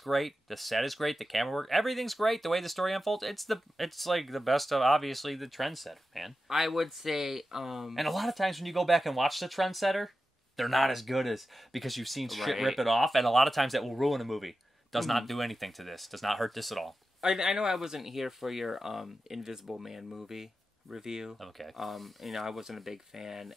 great, the set is great, the camera work, everything's great. The way the story unfolds, it's the it's like the best of obviously the trendsetter, man. I would say, um, And a lot of times when you go back and watch the trendsetter, they're not as good as because you've seen shit Right. rip it off, and a lot of times that will ruin a movie. Does not do anything to this. Does not hurt this at all. I, I know I wasn't here for your um Invisible Man movie review. Okay. Um, you know, I wasn't a big fan,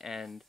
and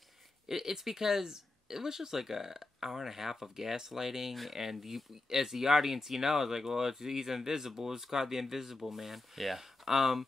it, it's because it was just like a hour and a half of gaslighting, and you, as the audience, you know, it's like, well, if he's invisible, it's called the Invisible Man. Yeah. Um,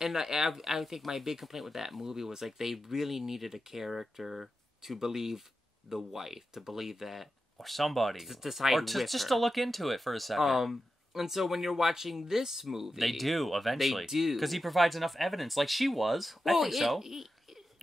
and I, I, I think my big complaint with that movie was like they really needed a character to believe the wife, to believe that. Or somebody. To- to side or to, just her. to look into it for a second. Um, and so when you're watching this movie, they do eventually. They do. because he provides enough evidence. Like she was. I think it- so. it-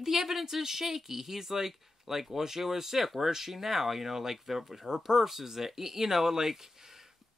the evidence is shaky. He's like, like, well, she was sick. Where is she now? You know, like the, her purse is there. y- You know, like,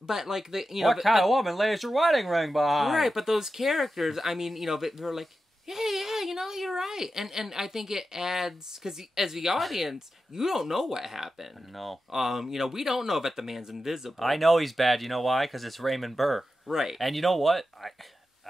but like the you know, what but- kind but- of woman lays your wedding ring behind? right? But those characters, I mean, you know, they- they're like, yeah, yeah, you know, you're right, and and I think it adds because as the audience, you don't know what happened. No. Um, you know, we don't know that the man's invisible. I know he's bad. You know why? Because it's Raymond Burr. right? And you know what? I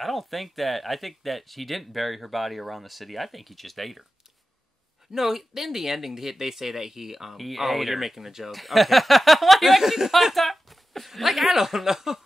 I don't think that. I think that he didn't bury her body around the city. I think he just ate her. No, in the ending, they, they say that he um. He oh, you're her. making a joke. Okay. Why you actually thought that? like I don't know.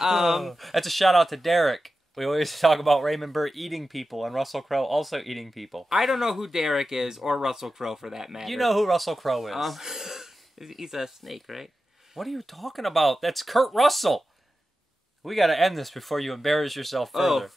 um. That's a shout out to Derek. We always talk about Raymond Burr eating people and Russell Crowe also eating people. I don't know who Derek is or Russell Crowe for that matter. You know who Russell Crowe is. um, he's a snake, right? what are you talking about? That's Kurt Russell. We got to end this before you embarrass yourself Oh, further.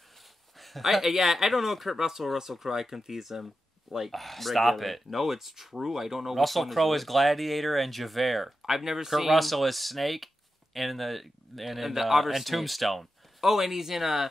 I yeah, I don't know Kurt Russell or Russell Crowe. I confuse them like. stop it. No, it's true. I don't know. Russell Crowe is which. Gladiator and Javert. I've never seen Kurt seen Russell is Snake and in the and in And the uh, and Snake. Tombstone. Oh, and he's in uh,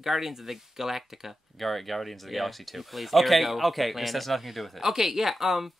Guardians of the Galactica. Gar- Guardians of the Yeah, Galaxy he 2. plays Okay, Ergo, okay, this has nothing to do with it. Okay, yeah. Um.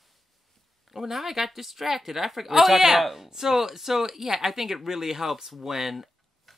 Oh, now I got distracted. I forgot. Were Oh yeah. about- So so yeah, I think it really helps when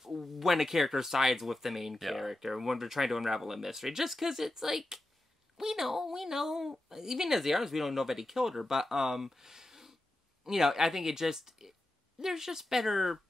when a character sides with the main Yeah. character when they're trying to unravel a mystery. Just because it's like we know, we know. Even as the artist, we don't know that he killed her, but um, you know, I think it just there's just better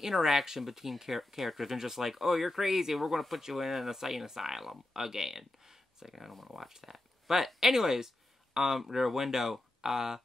interaction between char- characters and just like, oh, you're crazy. We're going to put you in an insane asylum again. It's like I don't want to watch that. But anyways, um, Rear Window. Uh,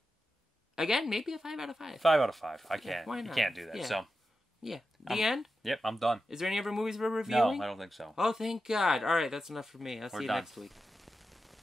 again, maybe a five out of five. Five out of five. I can't. why You not? can't do that. Yeah. So, Yeah. The Um, end. yep, I'm done. Is there any other movies we're reviewing? No, reviewing? I don't think so. Oh, thank God. All right, that's enough for me. I'll We're see you done. next week.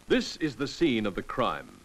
This is the scene of the crime.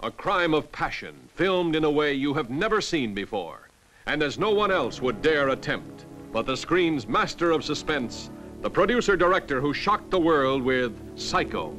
A crime of passion, filmed in a way you have never seen before, and as no one else would dare attempt. But the screen's master of suspense, the producer director who shocked the world with Psycho.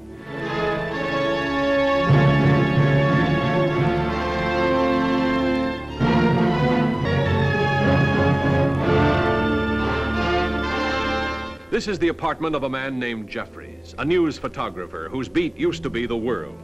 This is the apartment of a man named Jeffries, a news photographer whose beat used to be the world.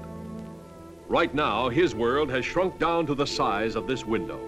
Right now, his world has shrunk down to the size of this window.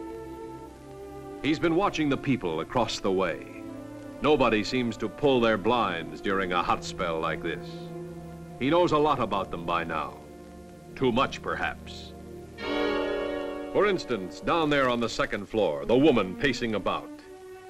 He's been watching the people across the way. Nobody seems to pull their blinds during a hot spell like this. He knows a lot about them by now. Too much, perhaps. For instance, down there on the second floor, the woman pacing about.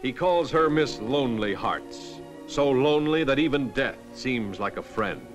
He calls her Miss Lonely Hearts so lonely that even death seems like a friend.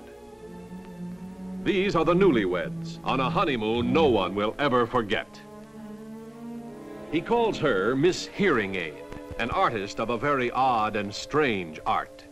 These are the newlyweds on a honeymoon no one will ever forget. He calls her Miss Hearing Aid, an artist of a very odd and strange art.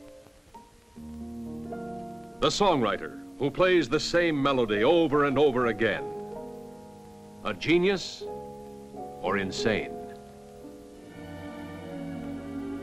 The songwriter who plays the same melody over and over again. A genius or insane?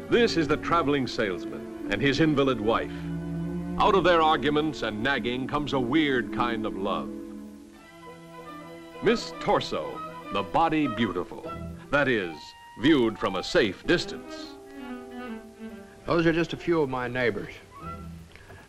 This is the traveling salesman and his invalid wife. Out of their arguments and nagging comes a weird kind of love. Miss Torso, the body beautiful. That is, viewed from a safe distance. Those are just a few of my neighbors.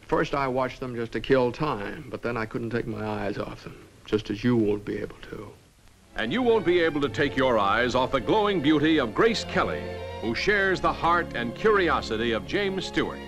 First, I watched them just to kill time, but then I couldn't take my eyes off them, just as you won't be able to. And you won't be able to take your eyes off the glowing beauty of Grace Kelly, who shares the heart and curiosity of James Stewart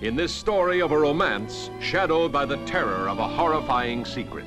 in this story of a romance shadowed by the terror of a horrifying secret.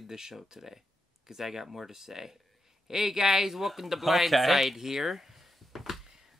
Lead this show today because I got more to say. Hey guys, welcome to Blindspot Okay. here.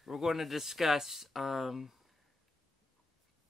We're going to discuss um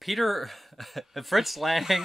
Peter Fritz Lang.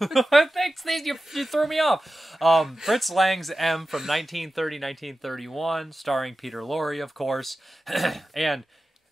Thanks, these you, you threw me off. Um, Fritz Lang's M from 1930 1931, starring Peter Lorre, of course. and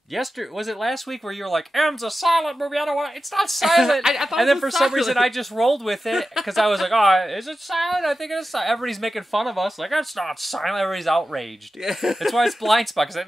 yesterday was it last week where you were like, "M's a silent movie. I don't want. It's not silent." I- I thought and then for was some reason. I just rolled with it because I was like, "Oh, is it silent? I think it is." silent. Everybody's making fun of us. Like, it's not silent. Everybody's outraged. Yeah. That's why it's blind spot because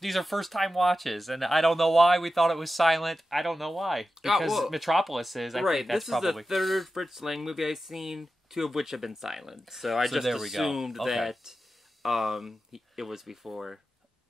these are first time watches, and I don't know why we thought it was silent. I don't know why Oh, because well, Metropolis is. I right. think that's This is probably the third Fritz Lang movie I've seen, two of which have been silent. So I So just there we go. assumed Okay. that um it was before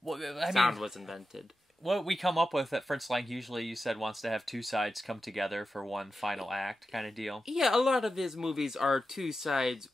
Well, I sound mean, was invented. What we come up with at Fritz Lang usually you said wants to have two sides come together for one final act kind of deal. Yeah, a lot of his movies are two sides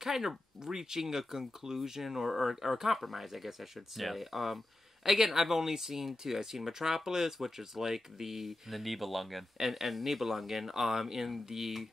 kind of reaching a conclusion or, or, or a compromise, I guess I should say. Um, again, I've only seen two. I've seen Metropolis, which is like the And the Nibelungen. and and Nibelungen. Um, in the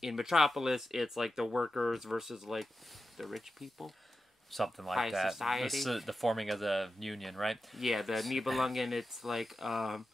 in Metropolis, it's like the workers versus like the rich people. Something like High that. society. The, the forming of the union, right? Yeah, the Nibelungen. It's like um,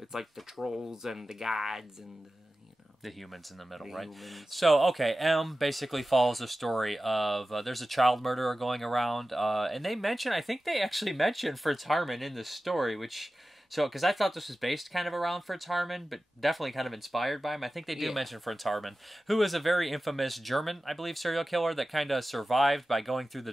it's like the trolls and the gods and the, you know The humans in the middle, the right? humans. So, okay, M basically follows the story of uh, there's a child murderer going around, uh, and they mention, I think they actually mention Fritz Haarmann in the story, which, so, because I thought this was based kind of around Fritz Haarmann, but definitely kind of inspired by him. I think they do Yeah. mention Fritz Haarmann, who is a very infamous German, I believe, serial killer that kind of survived by going through the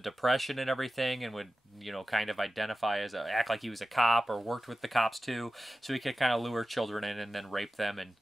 Depression and everything and would, you know, kind of identify as a, act like he was a cop or worked with the cops too, so he could kind of lure children in and then rape them and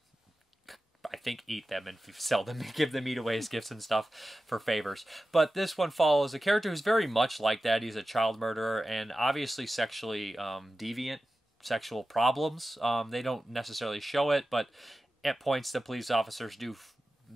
I think eat them and sell them and give them eat away as gifts and stuff for favors. But this one follows a character who's very much like that. He's a child murderer and obviously sexually um, deviant, sexual problems. Um, they don't necessarily show it, but at points the police officers do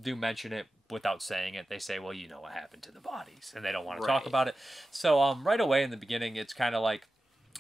do mention it without saying it. They say, "Well, you know what happened to the bodies," and they don't want to talk about it. So um, right away in the beginning, it's kind of like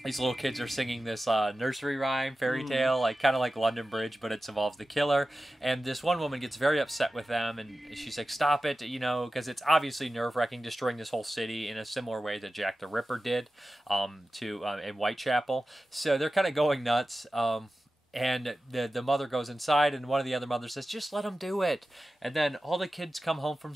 these little kids are singing this uh, nursery rhyme fairy tale like kind of like london bridge but it involves the killer. And this one woman gets very upset with them and she's like stop it you know because it's obviously nerve-wracking destroying this whole city in a similar way that jack the ripper did um, to uh, in whitechapel. So they're kind of going nuts um, and the the mother goes inside and one of the other mothers says just let them do it. And then all the kids come home from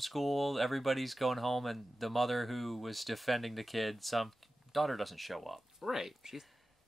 school everybody's going home and the mother who was defending the kids um daughter doesn't show up Right. She's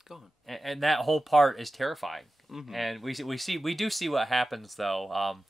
gone. and, and that whole part is terrifying. Mhm. And we see- we see we do see what happens though. Um,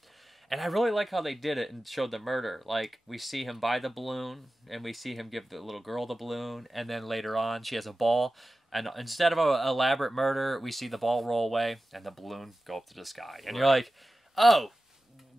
and I really like how they did it and showed the murder. Like we see him buy the balloon, and we see him give the little girl the balloon, and then later on she has a ball. And instead of a elaborate murder, we see the ball roll away and the balloon go up to the sky. And you're like, oh,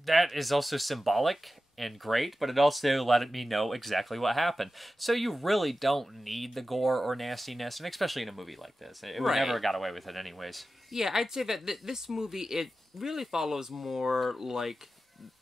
that is also symbolic and great, but it also let me know exactly what happened. So you really don't need the gore or nastiness, and especially in a movie like this, it Right. never got away with it anyways. Yeah, I'd say that th- this movie it really follows more like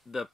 the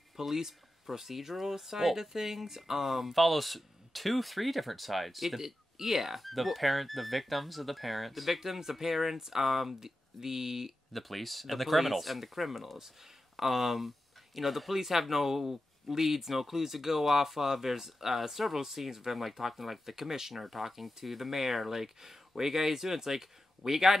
police procedural side Well, of things. Um, Follows two, three different sides. it, the it yeah, the Well, parent, the victims of the parents, the victims, the parents, um, the the, the police, the and the police criminals. and the criminals. Um, you know, the police have no leads, no clues to go off of. There's uh, several scenes of them like talking like the commissioner, talking to the mayor, like, "What are you guys doing?" It's like we got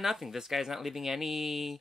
nothing. This guy's not leaving any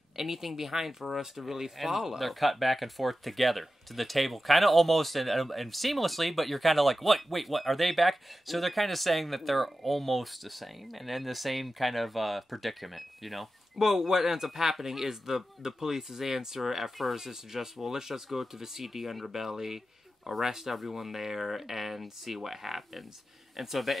anything behind for us to really And follow. they're cut back and forth together to the table, kind of almost and, and seamlessly, but you're kind of like, what? Wait, what? Are they back? So they're kind of saying that they're almost the same and in the same kind of uh, predicament, you know? Well, what ends up happening is the the police's answer at first is just, well, let's just go to the seedy underbelly, arrest everyone there, and see what happens. And so that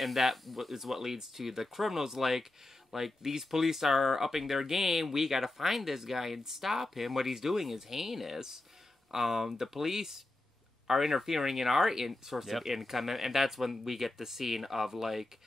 and that is what leads to the criminals like, like these police are upping their game. We got to find this guy and stop him. What he's doing is heinous. Um, the police are interfering in our in, source Yep. of income, and, and that's when we get the scene of like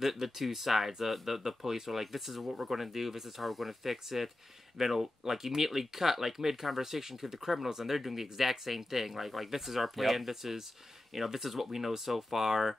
the the two sides. The the, the police are like, "This is what we're going to do. This is how we're going to fix it." Then it'll like immediately cut like mid conversation to the criminals, and they're doing the exact same thing. Like like this is our plan. Yep. This is you know this is what we know so far.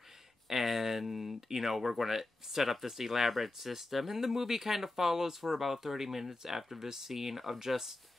And you know we're going to set up this elaborate system, and the movie kind of follows for about thirty minutes after this scene of just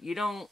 you don't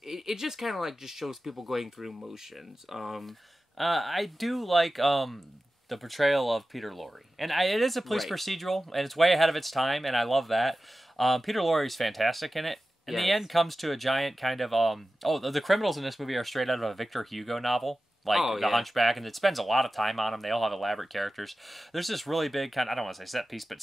it, it just kind of like just shows people going through motions um Uh, I do like um the portrayal of Peter Lorre, and I, it is a police Right. procedural, and it's way ahead of its time, and I love that. Um, Peter Lorre is fantastic in it. And the end comes to a giant kind of um oh the, the criminals in this movie are straight out of a Victor Hugo novel. Like Oh, the yeah. Hunchback, and it spends a lot of time on them. They all have elaborate characters. There's this really big kind of I don't want to say set piece, but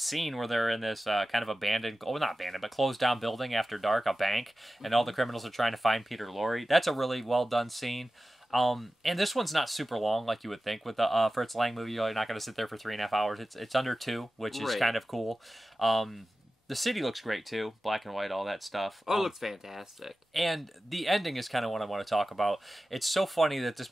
scene where they're in this uh, kind of abandoned, oh not abandoned, but closed down building after dark, a bank, and all the criminals are trying to find Peter Lorre. That's a really well done scene. Um, and this one's not super long like you would think with the uh, Fritz Lang movie. You're not going to sit there for three and a half hours. It's it's under two, which is Right. kind of cool. Um, the city looks great too, black and white, all that stuff. oh it Um, looks fantastic and the ending is kind of what I want to talk about. It's so funny that this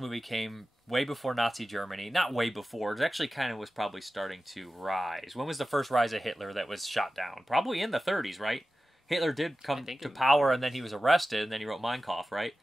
movie came way before Nazi Germany. Not way before. It actually kind of was probably starting to rise. When was the first rise of Hitler that was shot down? Probably in the 30s, right? Hitler did come to power and then he was arrested and then he wrote Mein Kampf, right?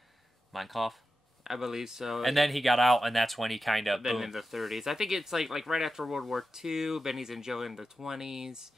Mein Kampf. I believe so And then he got out and that's when he kind of then boom. in the 30s i think it's like like right after world war ii Benny's and Joe in the 20s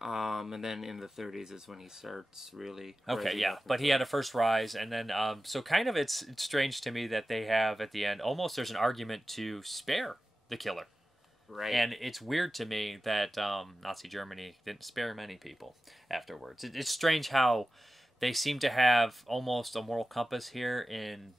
um and then in the 30s is when he starts really Okay, yeah, but he had a first rise, and then um, so kind of it's, it's strange to me that they have at the end almost there's an argument to spare the killer. right And it's weird to me that um, Nazi Germany didn't spare many people afterwards. It, it's strange how they seem to have almost a moral compass here, in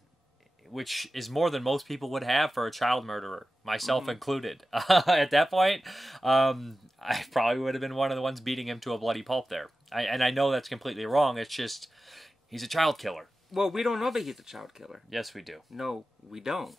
which is more than most people would have for a child murderer, myself included. At that point, um, I probably would have been one of the ones beating him to a bloody pulp there. I, and I know that's completely wrong. It's just he's a child killer. well we don't know that he's a child killer Yes, we do. no we don't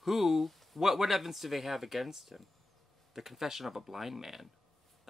who what what evidence do they have against him the confession of a blind man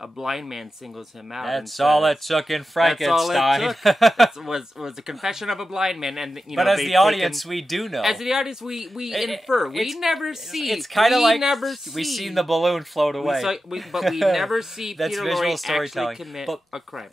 a blind man singles him out That's all it took in Frankenstein. That's all it took. Was was the confession of a blind man, and you know. but as the audience, taken- we do know. as the audience, we we It- infer. We never see. It's kind of We like never see. we've seen the balloon float We away. saw- we- but we never see That's Peter visual Lorre actually commit But- a crime.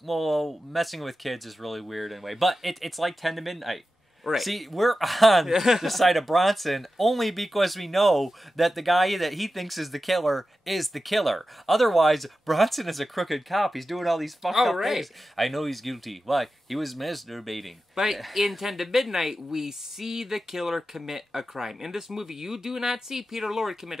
well, messing with kids is really weird anyway. But it, it's like ten to midnight. Right. See, we're on the side of Bronson only because we know that the guy that he thinks is the killer is the killer. Otherwise, Bronson is a crooked cop. He's doing all these fucked Oh, up right. things. I know he's guilty. Why? He was masturbating. But in 10 to Midnight, we see the killer commit a crime. In this movie, you do not see Peter Lorre commit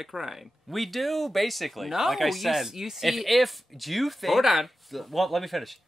a crime. We do basically. No, like I you said, s- you see- if if do you think? Hold on. Well, let me finish.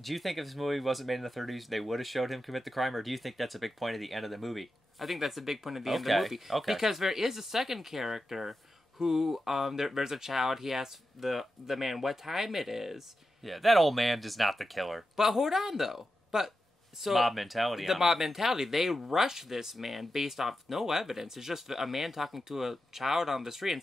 Do you think if this movie wasn't made in the 30s, they would have showed him commit the crime, or do you think that's a big point at the end of the movie? I think that's a big point at the end of the movie. okay. Because there is a second character who, um, there, there's a child. He asks the the man what time it is. Yeah, that old man is not the killer. But hold on though. But so mob mentality. the mob him. mentality. They rush this man based off no evidence. It's just a man talking to a child on the street and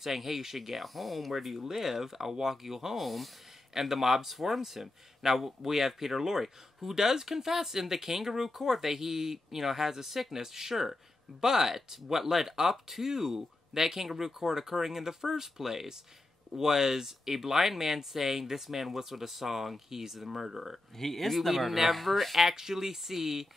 saying, "Hey, you should get home. Where do you live? I'll walk you home." And the mob swarms him. Now we have Peter Lorre, who does confess in the kangaroo court that he, you know, has a sickness. Sure, but what led up to that kangaroo court occurring in the first place was a blind man saying this man whistled a song. He's the murderer. He is we, the we never actually see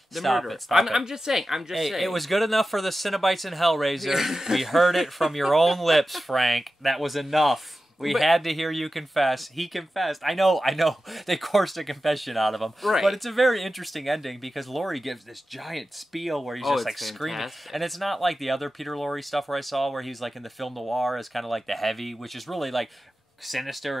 the Stop murderer. it, stop I'm, it. I'm just saying. I'm just Hey, saying. it was good enough for the Cenobites and Hellraiser. we heard it from your own lips, Frank. That was enough. We But- had to hear you confess. He confessed. I know, I know. They coursed a confession out of him. Right. But it's a very interesting ending because Lorre gives this giant spiel where he's Oh, just like screaming. And it's not like the other Peter Lorre stuff where I saw where he's like in the film noir as kind of like the heavy, which is really like sinister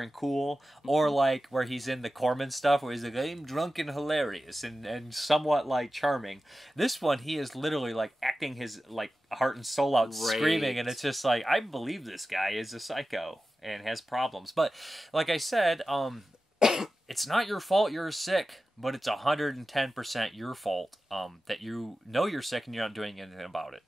and cool, or Mm-hmm. like where he's in the Corman stuff where he's like, I'm drunk and hilarious and, and somewhat like charming. This one, he is literally like acting his like heart and soul out, screaming, and it's just like, I believe this guy is a psycho and has problems. But like I said, um, it's not your fault you're sick, but it's 110% your fault um, that you know you're sick and you're not doing anything about it.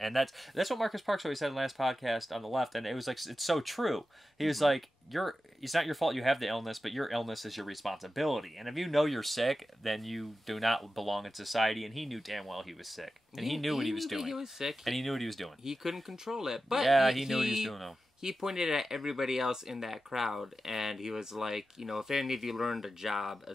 And that's that's what Marcus Parks always said in the last podcast on the left, and it was like it's so true. He was like, "You're it's not your fault you have the illness, but your illness is your responsibility. And if you know you're sick, then you do not belong in society." And he knew damn well he was sick, and he, knew what he was knew doing, He was sick. and he knew what he was doing. he couldn't control it. But yeah, he, he knew what he was doing though. He pointed at everybody else in that crowd, and he was like, you know, if any of you learned a job, a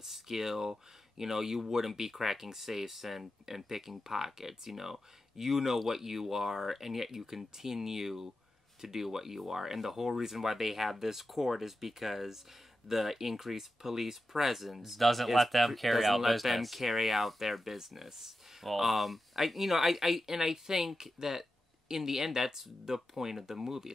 skill, you know, you wouldn't be cracking safes and and picking pockets. You know, you know what you are, and yet you continue to do what you are. And the whole reason why they have this court is because the increased police presence Doesn't is let them carry doesn't out let them carry out their business. Well, Um, I you know I, I and I think that in the end that's the point of the movie.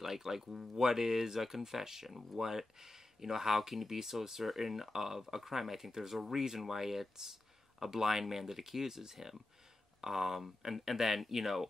Like like what is a confession? What you know how can you be so certain of a crime? I think there's a reason why it's a blind man that accuses him. Um, and and then you know.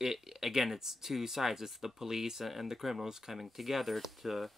It again. It's two sides. It's the police and, the criminals coming together to,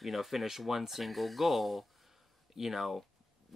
you know, finish one single goal. You know,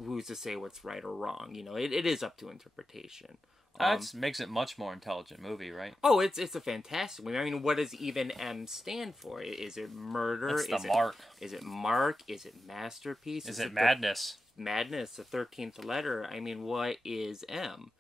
who's to say what's right or wrong? You know, it, it is up to interpretation. Um, that makes it much more intelligent movie, right? oh, it's it's a fantastic movie. I mean, what does even M stand for? Is it murder? It's the is mark. It, is it mark? Is it masterpiece? Is it the- madness? madness? The thirteenth letter. I mean, what is M?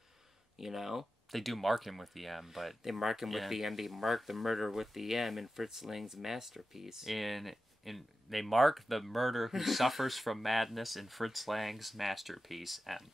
You know, They do mark him with the M, but they mark him Yeah. with the M. They mark the murder with the M in Fritz Lang's masterpiece. in in they mark the murder who suffers from madness in Fritz Lang's masterpiece M.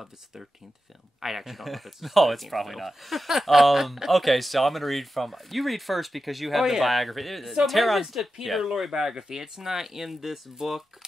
of his thirteenth film. I actually don't know if it's. his no, it's probably film. not. um, okay, so I'm gonna read from you read first because you have Oh, the yeah. biography. Uh, So Taron- mine is the Peter yeah. Lorre biography. It's not in this book,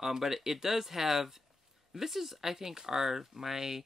um, but it does have. This is, I think, our my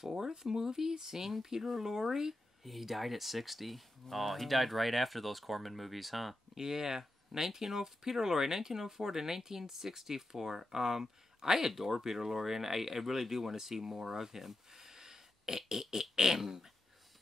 fourth movie seeing Peter Lorre. he died at 60. Oh, he died right after those Corman movies, huh? Yeah, nineteen oh Peter Lorre, nineteen oh four to nineteen sixty four. Um, I adore Peter Lorre, and I, I really do want to see more of him.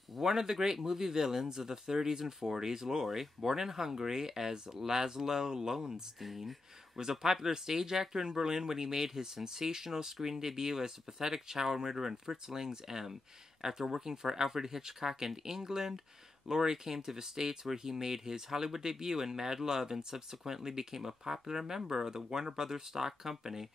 One of the great movie villains of the 30s and 40s, Lorre, born in Hungary as Laszlo Lowenstein, was a popular stage actor in Berlin when he made his sensational screen debut as the pathetic child murderer in Fritz Lang's M. After working for Alfred Hitchcock in England, Lorre came to the States where he made his Hollywood debut in Mad Love and subsequently became a popular member of the Warner Brothers stock company,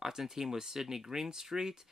often teamed with Sidney Greenstreet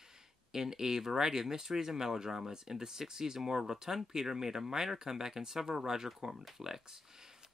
in a variety of mysteries and melodramas. In the 60s, a more rotund Peter made a minor comeback in several Roger Corman flicks.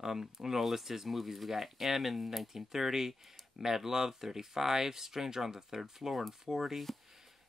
Um, I'm going to list his movies. We got M in 1930, Mad Love 35, Stranger on the Third Floor in 40.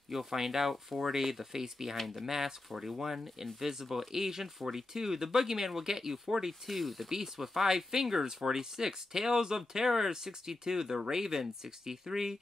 You'll find out 40, The Face Behind the Mask 41, Invisible Agent 42, The Boogeyman Will Get You 42, The Beast with Five Fingers 46, Tales of Terror 62, The Raven 63,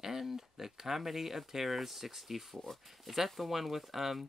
and The Comedy of Terrors 64. Is that the one with um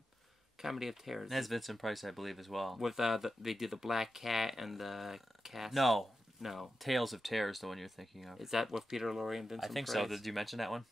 Comedy of Terrors? That's Vincent Price, I believe, as well. with uh the, they do the black cat and the cat. No, no. Tales of Terror is the one you're thinking of. Is that with Peter Lorre and Vincent I think so. Did you mention that one?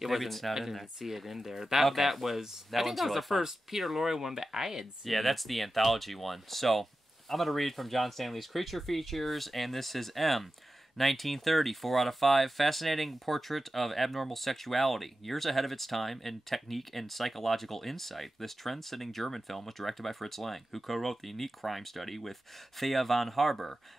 It maybe wasn't. it's not I didn't there. see it in there. That Okay. that was. That I think that was really the fun. first Peter Lorre one that I had seen. Yeah, that's the anthology one. So I'm going to read from John Stanley's Creature Features, and this is M. 1930, 4 out of 5. Fascinating portrait of abnormal sexuality. Years ahead of its time in technique and psychological insight, this trend setting German film was directed by Fritz Lang, who co wrote the unique crime study with Thea von Harbou.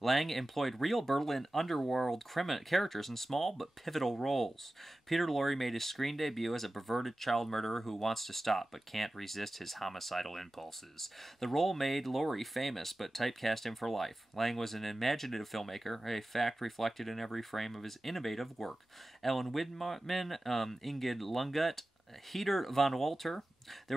Lang employed real Berlin underworld criminal characters in small but pivotal roles. Peter Lorre made his screen debut as a perverted child murderer who wants to stop but can't resist his homicidal impulses. The role made Lorre famous, but typecast him for life. Lang was an imaginative filmmaker, a fact reflected in every frame of his innovative work. Ellen Widmann, um, Ingrid Lungut, Heater von Walter. There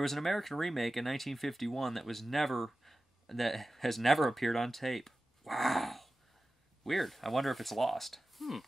was an American remake in 1951 that was never, that has never appeared on tape. Wow, weird. I wonder if it's lost. Hmm.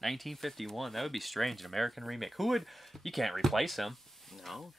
1951. That would be strange. An American remake. Who would? You can't replace him. No.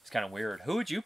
It's kind of weird. Who would you?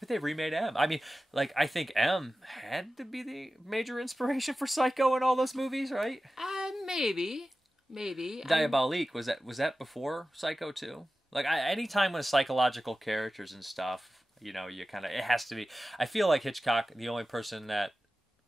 Would they remade M? I mean, like I think M had to be the major inspiration for Psycho and all those movies, right? Uh, maybe, maybe. Diabolique was that was that before Psycho too? Like I, anytime with psychological characters and stuff, you know, you kind of it has to be. I feel like Hitchcock, the only person that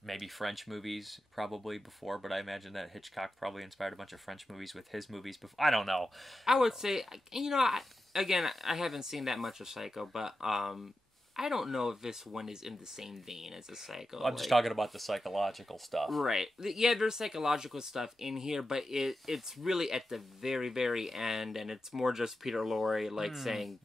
maybe French movies probably before, but I imagine that Hitchcock probably inspired a bunch of French movies with his movies before. I don't know. I would say, you know, I, again, I haven't seen that much of Psycho, but um, I don't know if this one is in the same vein as a Psycho. I'm just like- talking about the psychological stuff. Right. Yeah, there's psychological stuff in here, but it it's really at the very, very end, and it's more just Peter Lorre like Hmm. saying,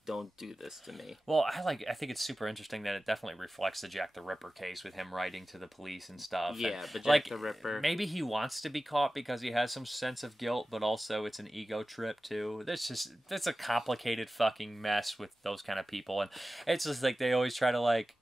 "Don't do this to me." Well, I like. I think it's super interesting that it definitely reflects the Jack the Ripper case with him writing to the police and stuff. Yeah, and, the Jack like, the Ripper. Maybe he wants to be caught because he has some sense of guilt, but also it's an ego trip too. That's just that's a complicated fucking mess with those kind of people, and it's just like they always try to like.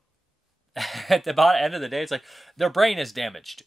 At the about end of the day, it's like their brain is damaged.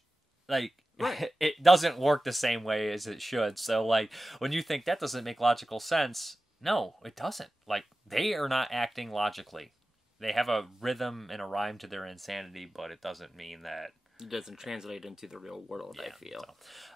Like Right. it doesn't work the same way as it should. So like when you think that doesn't make logical sense, no, it doesn't. Like they are not acting logically. They have a rhythm and a rhyme to their insanity, but it doesn't mean that. It doesn't translate into the real world. I feel.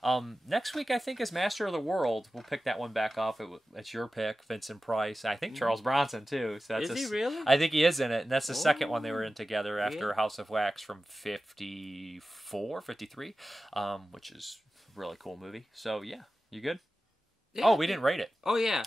so. Um, next week I think is Master of the World. We'll pick that one back up. It, it's your pick, Vincent Price. I think Charles Bronson too. So that's Mm. Is a he really? I think he is in it, and that's the second one they were in together after Yeah. House of Wax from 54, 53, um, which is a really cool movie. So yeah, you good? Yeah, oh, we didn't rate it. Oh yeah.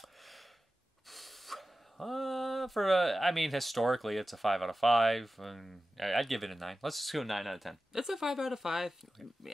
Uh, for uh, I mean, historically, it's a five out of five, and I'd give it a nine. Let's just go nine out of ten. It's a five out of five.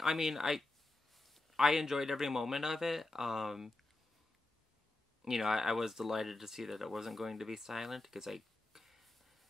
I mean, I I enjoyed every moment of it. Um, you know, I, I was delighted to see that it wasn't going to be silent because I,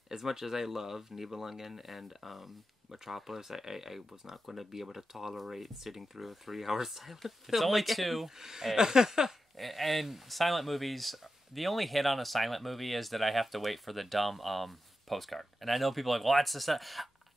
as much as I love Nibelungen and um, Metropolis, I, I, I was not going to be able to tolerate sitting through a three-hour silent film. It's only again. two, and, and silent movies. The only hit on a silent movie is that I have to wait for the dumb um postcard, and I know people are like, well, that's the. si-"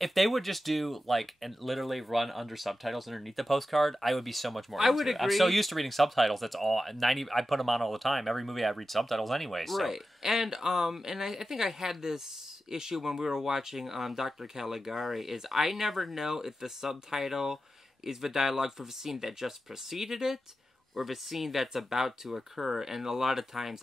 If they would just do like and literally run under subtitles underneath the postcard, I would be so much more. I would it. I'm so used to reading subtitles. That's all. Ninety. I put them on all the time. Every movie I read subtitles anyway. So. Right. And um and I, I think I had this issue when we were watching um Dr. Caligari is I never know if the subtitle is the dialogue for the scene that just preceded it or the scene that's about to occur and a lot of times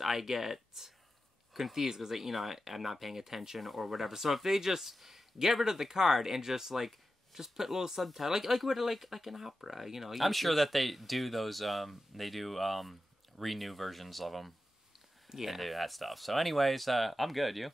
I get confused because you know I, I'm not paying attention or whatever. So if they just get rid of the card and just like just put a little subtitle like like what like like an opera, you know. you- I'm sure that they do those. Um, they do um, renew versions of them yeah. and do that stuff. So, anyways, uh, I'm good. You?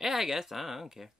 Yeah, I guess I don't, I don't care.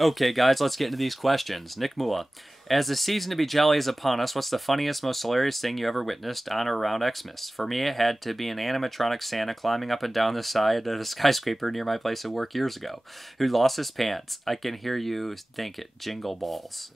Okay, guys, let's get into these questions. Nick Mua. As the season to be jolly is upon us, what's the funniest, most hilarious thing you ever witnessed on or around Xmas? For me, it had to be an animatronic Santa climbing up and down the side of a skyscraper near my place of work years ago, who lost his pants. I can hear you think it. Jingle balls.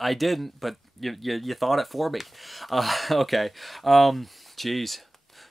I didn't, but you, you, you thought it for me. Uh, okay. Um, jeez.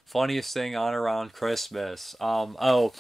Funniest thing on around Christmas. Um, oh,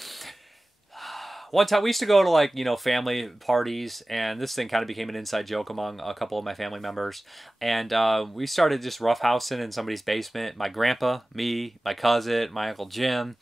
one time we used to go to like you know family parties and this thing kind of became an inside joke among a couple of my family members. And uh, we started just roughhousing in somebody's basement. My grandpa me my cousin my uncle jim.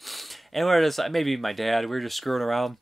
And we are just maybe my dad we were just screwing around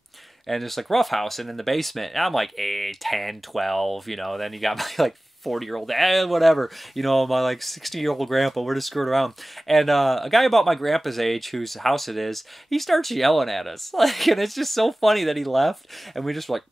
and just like roughhousing in the basement. And i'm like 8 10 12 you know then you got my like 40 year old eh, whatever you know my like 60 year old grandpa we're just screwing around. And uh, a guy about my grandpa's age whose house it is he starts yelling at us like and it's just so funny that he left and we just like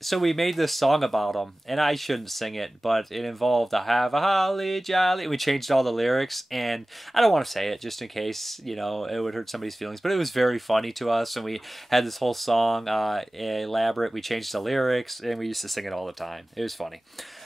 so we made this song about him and i shouldn't sing it but it involved a have a holly jolly we changed all the lyrics and i don't want to say it just in case you know it would hurt somebody's feelings but it was very funny to us and we had this whole song uh, elaborate we changed the lyrics and we used to sing it all the time. It was funny.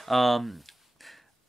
Um,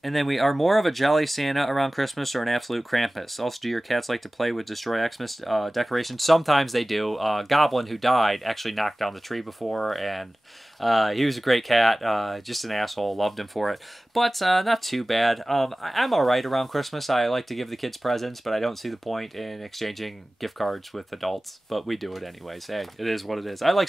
and then we are more of a jolly Santa around Christmas or an absolute Krampus. Also, do your cats like to play with Destroy Xmas uh, decorations? Sometimes they do. Uh, Goblin, who died, actually knocked down the tree before, and uh, he was a great cat. Uh, just an asshole. Loved him for it. But uh, not too bad. Um, I- am alright around Christmas. I like to give the kids presents, but I don't see the point in exchanging gift cards with adults. But we do it anyways. Hey, it is what it is. I like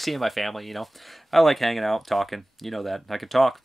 seeing my family, you know. I like hanging out, talking. You know that. I can talk.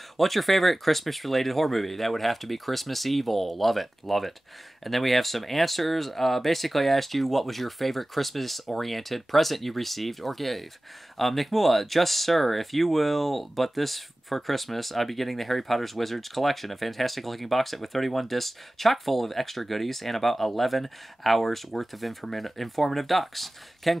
What's your favorite Christmas related horror movie? That would have to be Christmas Evil. Love it. Love it. And then we have some answers. Uh, basically, I asked you what was your favorite Christmas oriented present you received or gave. Um, Nick Mua, just sir, if you will, but this for Christmas, I'll be getting the Harry Potter's Wizards collection, a fantastic looking box set with 31 discs, chock full of extra goodies, and about 11 hours worth of informative docs. Ken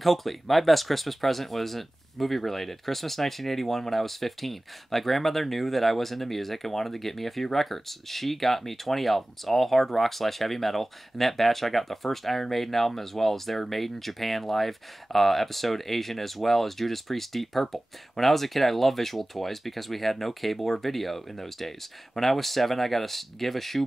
Coakley, my best Christmas present was movie related. Christmas 1981 when I was 15. My grandmother knew that I was into music and wanted to get me a few records. She got me 20 albums, all hard rock slash heavy metal. In that batch, I got the first Iron Maiden album as well as their Maiden Japan live uh, episode Asian as well as Judas Priest Deep Purple. When I was a kid, I loved visual toys because we had no cable or video in those days. When I was seven, I got a give a shoe,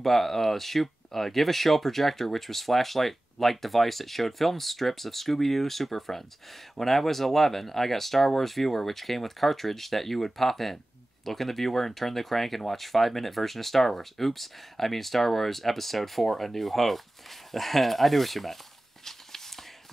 uh, shoe uh, give a show projector, which was flashlight like device that showed film strips of Scooby Doo Super Friends. When I was 11, I got Star Wars Viewer, which came with cartridge that you would pop in. Look in the viewer and turn the crank and watch 5 minute version of Star Wars. Oops, I mean Star Wars Episode 4 A New Hope. I knew what you meant.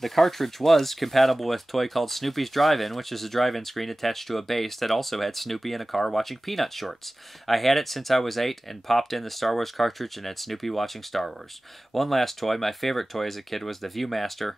The cartridge was compatible with a toy called Snoopy's Drive-In, which is a drive-in screen attached to a base that also had Snoopy in a car watching Peanut shorts. I had it since I was eight and popped in the Star Wars cartridge and had Snoopy watching Star Wars. One last toy, my favorite toy as a kid was the Viewmaster.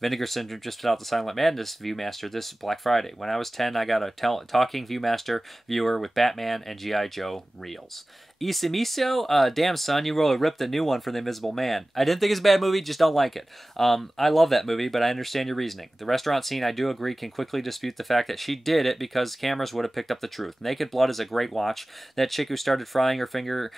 Vinegar Syndrome just put out the Silent Madness Viewmaster this Black Friday. When I was 10, I got a talking Viewmaster viewer with Batman and G.I. Joe reels. Isimiso, uh, damn son, you really ripped the new one for The Invisible Man. I didn't think it's a bad movie, just don't like it. Um, I love that movie, but I understand your reasoning. The restaurant scene, I do agree, can quickly dispute the fact that she did it because cameras would have picked up the truth. Naked Blood is a great watch. That chick who started frying her finger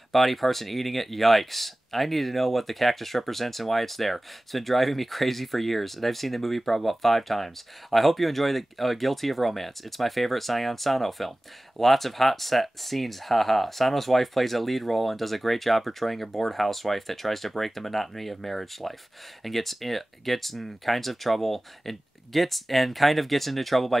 body parts and eating it, yikes. I need to know what the cactus represents and why it's there. It's been driving me crazy for years, and I've seen the movie probably about five times. I hope you enjoy the uh, Guilty of Romance. It's my favorite Sion Sono film. Lots of hot set scenes, haha. Sono's wife plays a lead role and does a great job portraying a bored housewife that tries to break the monotony of marriage life and gets in, gets in kinds of trouble and gets and kind of gets into trouble by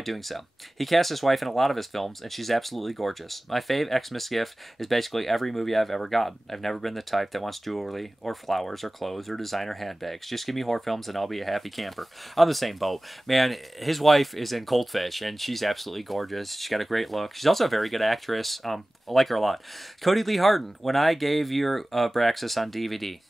doing so. He casts his wife in a lot of his films, and she's absolutely gorgeous. My fave Xmas gift is basically every movie I've ever gotten. I've never been the type that wants jewelry or flowers or clothes or designer handbags. Just give me horror films and I'll be a happy camper. On the same boat. Man, his wife is in Cold Fish, and she's absolutely gorgeous. She's got a great look. She's also a very good actress. Um, I like her a lot. Cody Lee Harden, when I gave your uh, Braxis on DVD,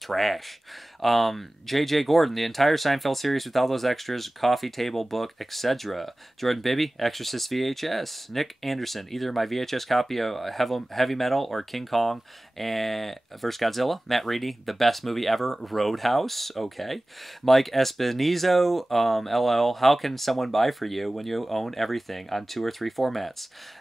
trash. Um, J.J. Gordon, the entire Seinfeld series with all those extras, coffee table book, etc. Jordan Bibby, Exorcist VHS. Nick Anderson, either my VHS copy of Heavy Metal or King Kong and vs. Godzilla. Matt Reedy, the best movie ever, Roadhouse. Okay. Mike Espinizo, um, LL, how can someone buy for you when you own everything on two or three formats?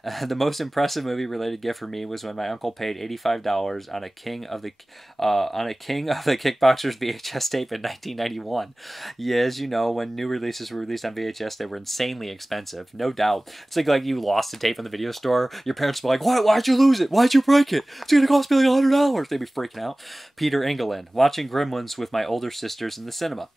Uh, the most impressive movie related gift for me was when my uncle paid $85 on a King of the uh, on a King of the Kickboxers VHS tape in 1991. Yeah, as you know, when new releases were released on VHS, they were insanely expensive, no doubt. It's like like you lost a tape in the video store. Your parents were like, "Why? Why'd you lose it? Why'd you break it? It's gonna cost me like hundred dollars." They'd be freaking out. Peter Engelin, watching Gremlins with my older sisters in the cinema.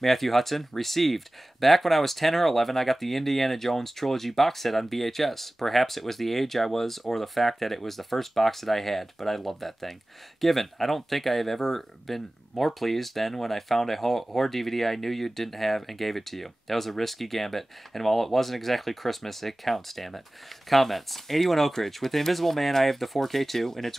Matthew Hudson received. Back when I was 10 or 11, I got the Indiana Jones trilogy box set on VHS. Perhaps it was the age I was or the fact that it was the first box that I had, but I love that thing. Given, I don't think I have ever been more pleased than when I found a ho- horror DVD I knew you didn't have and gave it to you. That was a risky gambit, and while it wasn't exactly Christmas, it counts, damn it. Comments 81 Oak Ridge. With The Invisible Man, I have the 4K too, and it's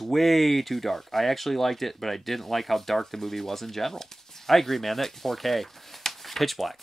way too dark. I actually liked it, but I didn't like how dark the movie was in general. I agree, man. That 4K, pitch black.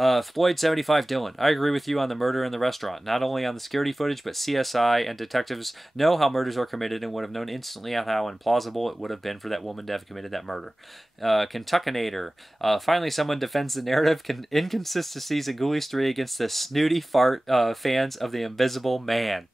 Uh, Floyd75 Dylan. I agree with you on the murder in the restaurant. Not only on the security footage, but CSI and detectives know how murders are committed and would have known instantly how implausible it would have been for that woman to have committed that murder. Uh, Kentuckinator. Uh, finally, someone defends the narrative con- inconsistencies in Ghoulies 3 against the snooty fart uh, fans of the Invisible Man.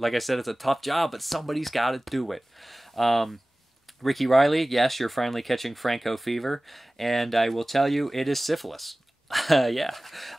Like I said, it's a tough job, but somebody's got to do it. Um, Ricky Riley, yes, you're finally catching Franco fever, and I will tell you, it is syphilis. yeah.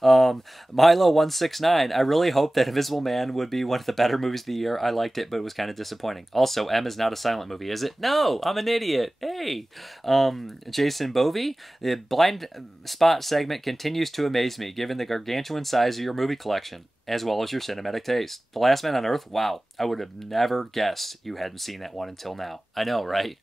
Um, Milo169. I really hope that Invisible Man would be one of the better movies of the year. I liked it, but it was kind of disappointing. Also, M is not a silent movie, is it? No, I'm an idiot. Hey. Um, Jason Bovey. The blind spot segment continues to amaze me, given the gargantuan size of your movie collection as well as your cinematic taste. The Last Man on Earth, wow, I would have never guessed you hadn't seen that one until now. I know, right?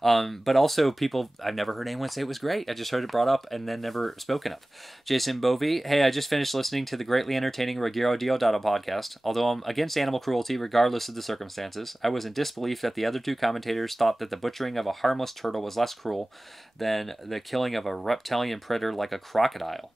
Um, but also, people, I've never heard anyone say it was great. I just heard it brought up and then never spoken of. Jason Bovey, hey, I just finished listening to the greatly entertaining Ruggero Deodato podcast. Although I'm against animal cruelty regardless of the circumstances, I was in disbelief that the other two commentators thought that the butchering of a harmless turtle was less cruel than the killing of a reptilian predator like a crocodile.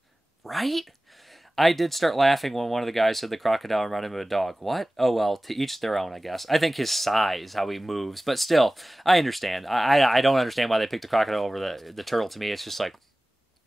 Right? I did start laughing when one of the guys said the crocodile reminded him of a dog. What? Oh well, to each their own, I guess. I think his size, how he moves, but still, I understand. I I, don't understand why they picked the crocodile over the the turtle. To me, it's just like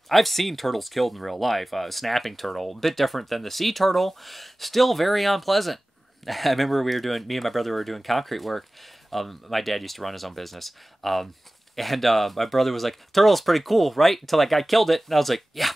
I've seen turtles killed in real life. A snapping turtle, a bit different than the sea turtle, still very unpleasant. I remember we were doing, me and my brother were doing concrete work. Um, my dad used to run his own business. Um, and uh, my brother was like, "Turtle's pretty cool, right?" Until that guy killed it, and I was like, "Yeah, uh,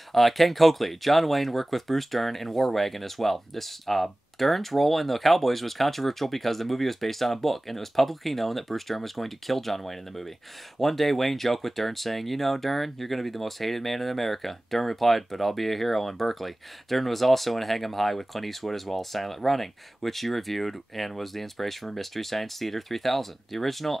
Ken Coakley, John Wayne worked with Bruce Dern in War Wagon as well. This uh, Dern's role in the Cowboys was controversial because the movie was based on a book, and it was publicly known that Bruce Dern was going to kill John Wayne in the movie. One day, Wayne joked with Dern, saying, You know, Dern, you're going to be the most hated man in America. Dern replied, But I'll be a hero in Berkeley. Dern was also in Hang 'em High with Clint Eastwood as well as Silent Running, which you reviewed and was the inspiration for Mystery Science Theater 3000. The original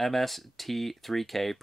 MST3K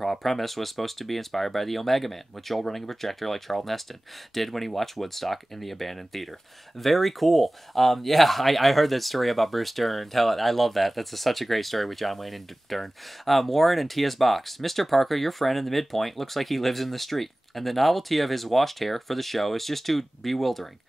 uh, premise was supposed to be inspired by the Omega Man, with Joel running a projector like Charlton Heston did when he watched Woodstock in the abandoned theater. Very cool. Um, yeah, I, I heard that story about Bruce Dern. Tell it. I love that. That's a, such a great story with John Wayne and Dern. Um, Warren and Tia's box. Mr. Parka, your friend in the midpoint, looks like he lives in the street, and the novelty of his washed hair for the show is just too bewildering,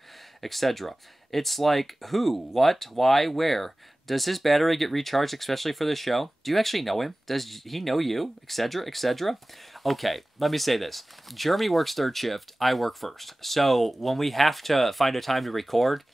etc. It's like who, what, why, where. Does his battery get recharged especially for the show? Do you actually know him? Does he know you? Etc. Etc. Okay, let me say this. Jeremy works third shift, I work first. So when we have to find a time to record,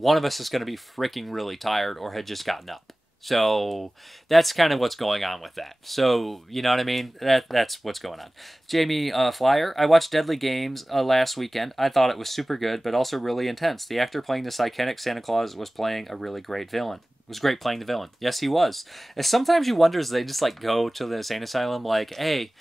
one of us is going to be freaking really tired or had just gotten up. So that's kind of what's going on with that. So you know what I mean? That that's what's going on. Jamie uh, Flyer, I watched Deadly Games uh, last weekend. I thought it was super good, but also really intense. The actor playing the psychotic Santa Claus was playing a really great villain. It was great playing the villain. Yes, he was. And sometimes you wonder, as they just like go to the insane asylum, like, hey,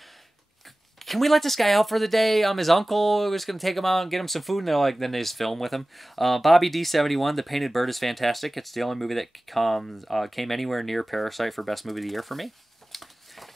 can we let this guy out for the day? Um, his uncle was going to take him out and get him some food, and they're like, then they just film with him. Uh, Bobby D71, The Painted Bird is fantastic. It's the only movie that comes uh, came anywhere near Parasite for Best Movie of the Year for me.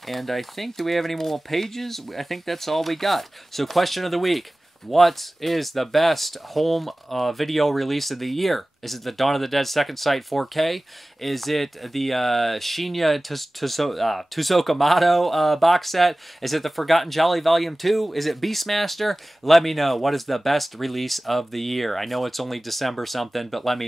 And I think, do we have any more pages? I think that's all we got. So, question of the week. What is the best home uh, video release of the year? Is it the Dawn of the Dead Second Sight 4K? Is it the uh, Shinya uh, Tsukamoto uh, box set? Is it the Forgotten Gialli Volume 2? Is it Beastmaster? Let me know. What is the best release of the year? I know it's only December something, but let me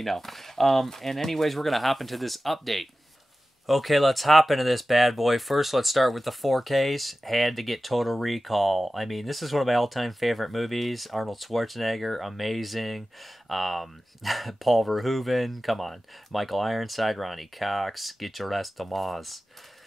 know. Um, and anyways, we're going to hop into this update. Okay, let's hop into this bad boy. First, let's start with the 4Ks. Had to get Total Recall. I mean, this is one of my all time favorite movies. Arnold Schwarzenegger, amazing. Um, Paul Verhoeven, come on. Michael Ironside, Ronny Cox, get your ass to Mars.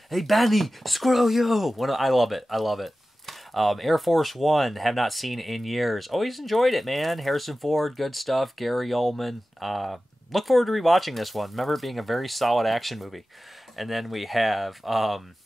Hey, Benny, screw you. One, I love it. I love it. Um, Air Force One, have not seen in years. Always enjoyed it, man. Harrison Ford, good stuff. Gary Oldman. Uh, look forward to rewatching this one. Remember it being a very solid action movie. And then we have um,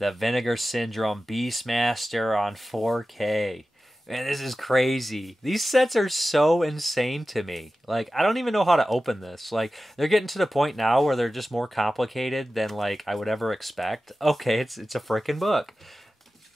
the Vinegar Syndrome Beastmaster on 4K. Man, this is crazy. These sets are so insane to me. Like, I don't even know how to open this. Like, they're getting to the point now where they're just more complicated than like I would ever expect. Okay, it's it's a freaking book.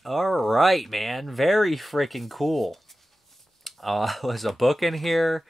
All right, man. Very freaking cool. Uh, there's a book in here.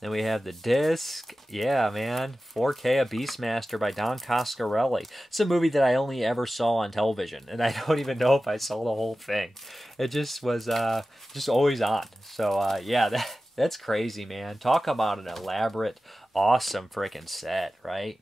Then we have the disc. Yeah, man. 4K A Beastmaster by Don Coscarelli. It's a movie that I only ever saw on television, and I don't even know if I saw the whole thing. It just was uh, just always on. So uh, yeah, that that's crazy, man. Talk about an elaborate, awesome freaking set, right?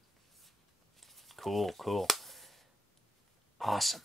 Cool, cool. Awesome.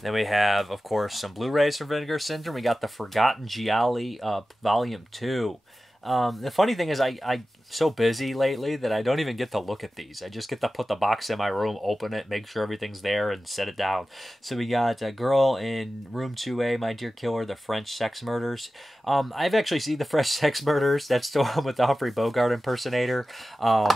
Then we have, of course, some Blu-rays for Vinegar Syndrome. We got the Forgotten Gialli uh, Volume 2. Um, the funny thing is, I, I'm so busy lately that I don't even get to look at these. I just get to put the box in my room, open it, make sure everything's there, and set it down. So we got a girl in room 2A, My Dear Killer, The French Sex Murders. Um, I've actually seen The French Sex Murders. That's the one with the Humphrey Bogart impersonator. Um,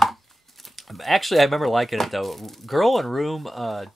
actually, I remember liking it, though. Girl in Room uh,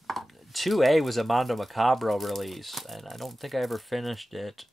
2A was a Mondo Macabro release, and I don't think I ever finished it.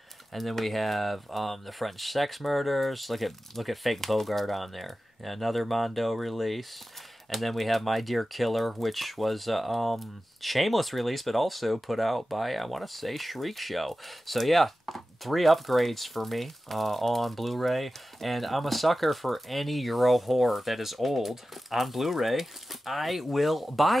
And then we have um, the French sex murders. Look at look at fake Bogart on there. Another Mondo release. And then we have My Dear Killer, which was a um, shameless release, but also put out by, I want to say, Shriek Show. So, yeah, three upgrades for me uh, on Blu ray. And I'm a sucker for any Euro horror that is old on Blu ray. I will buy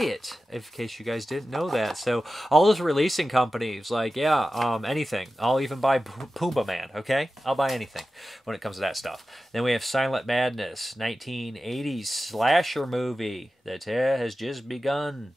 it, in case you guys didn't know that. So, all those releasing companies, like, yeah, um, anything. I'll even buy P- Puma Man, okay? I'll buy anything when it comes to that stuff. Then we have Silent Madness, 1980s slasher movie that uh, has just begun.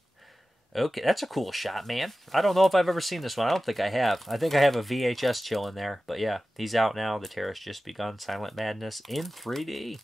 Okay, that's a cool shot, man. I don't know if I've ever seen this one. I don't think I have. I think I have a VHS chill in there. But yeah, he's out now. The Terror's just begun. Silent Madness in 3D.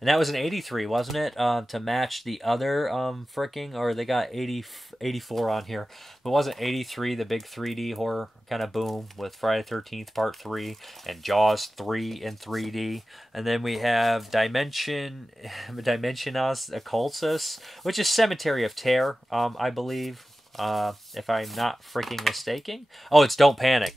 And that was an 83, wasn't it? Uh, to match the other um, fricking, or they got 80, 84 on here. But wasn't 83 the big 3D horror kind of boom with Friday 13th Part 3 and Jaws 3 in 3D? And then we have Dimension, Dimensiones Ocultas, which is Cemetery of Terror, um, I believe. Uh, if I'm not freaking mistaken. Oh, it's Don't Panic,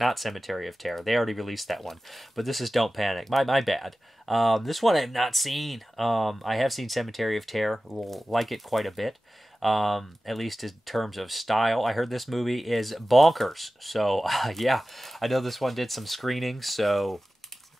not Cemetery of Terror. They already released that one, but this is Don't Panic. My my bad. Um, this one I have not seen. Um, I have seen Cemetery of Terror. Will like it quite a bit. Um, at least in terms of style. I heard this movie is bonkers. So uh, yeah, I know this one did some screenings. So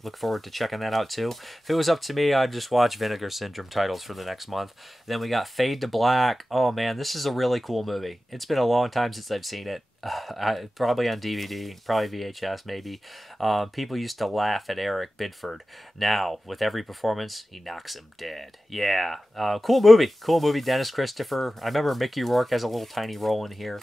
look forward to checking that out too. If it was up to me, I'd just watch Vinegar Syndrome titles for the next month. Then we got Fade to Black. Oh man, this is a really cool movie. It's been a long time since I've seen it. I, probably on DVD, probably VHS, maybe. Um, people used to laugh at Eric Binford. Now, with every performance, he knocks him dead. Yeah, uh, cool movie. Cool movie. Dennis Christopher. I remember Mickey Rourke has a little tiny role in here,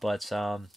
but um,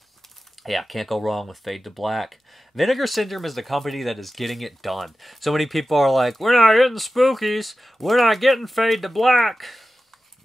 yeah, can't go wrong with Fade to Black. Vinegar Syndrome is the company that is getting it done. So many people are like, we're not getting spookies. We're not getting Fade to Black.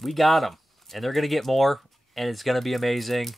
We got them. And they're going to get more. And it's going to be amazing.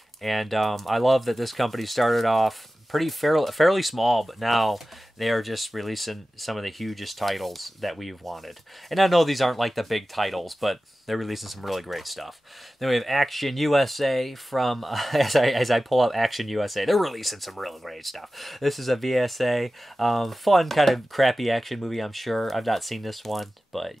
And um, I love that this company started off pretty fairly, fairly small, but now they are just releasing some of the hugest titles that we've wanted. And I know these aren't like the big titles, but they're releasing some really great stuff. Then we have Action USA from uh, as I as I pull up Action USA, they're releasing some really great stuff. This is a VSA, um, fun kind of crappy action movie. I'm sure I've not seen this one, but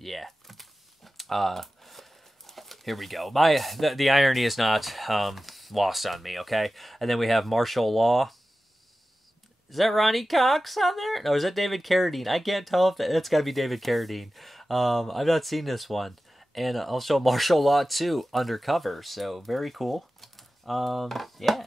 yeah. Uh, here we go. My the, the irony is not um, lost on me. Okay, and then we have Martial Law. Is that Ronny Cox on there? No, is that David Carradine? I can't tell if that, that's got to be David Carradine. Um, I've not seen this one. And also Martial Law 2 Undercover. So very cool. Um, yeah.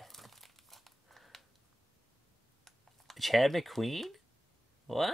Chad McQueen? What?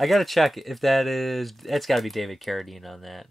I gotta check if that is. That's gotta be David Carradine on that.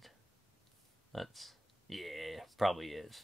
That's. Yeah, probably is.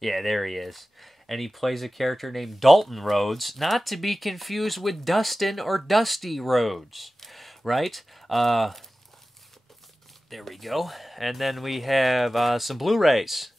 Yeah, there he is. And he plays a character named Dalton Rhodes, not to be confused with Dustin or Dusty Rhodes. Right? Uh, there we go. And then we have uh, some Blu rays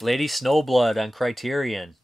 Lady Snowblood on Criterion.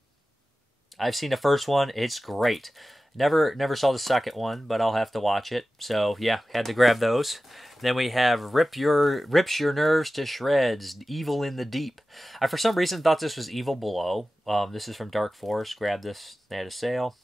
I've seen the first one, it's great. Never never saw the second one, but I'll have to watch it. So yeah, had to grab those. Then we have Rip Your Rips Your Nerves to Shreds, Evil in the Deep. I for some reason thought this was Evil Below. Um, this is from Dark Force. Grab this. They had a sale.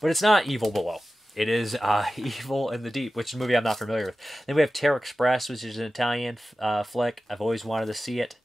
But it's not Evil Below. It is uh, Evil in the Deep, which is a movie I'm not familiar with. Then we have Terror Express, which is an Italian uh, flick. I've always wanted to see it.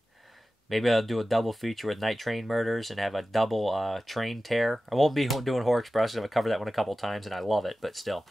Maybe I'll do a double feature with Night Train Murders and have a double uh, Train Tear. I won't be doing Horror Express because I've covered that one a couple times and I love it, but still.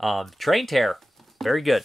Um, Train Tear, very good.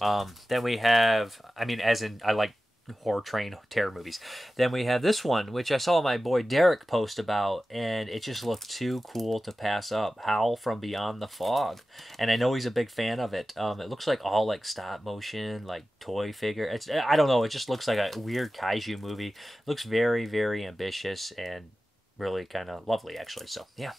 Um, then we have, I mean, as in, I like horror train terror movies. Then we have this one, which I saw my boy Derek post about, and it just looked too cool to pass up. Howl from Beyond the Fog, and I know he's a big fan of it. Um, it looks like all like stop motion, like toy figure. It's I don't know. It just looks like a weird kaiju movie. It looks very very ambitious and really kind of lovely actually. So yeah.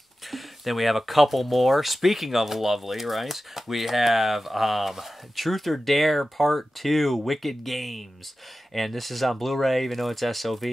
Then we have a couple more. Speaking of lovely, right? We have um, Truth or Dare Part 2 Wicked Games. And this is on Blu ray, even though it's SOV.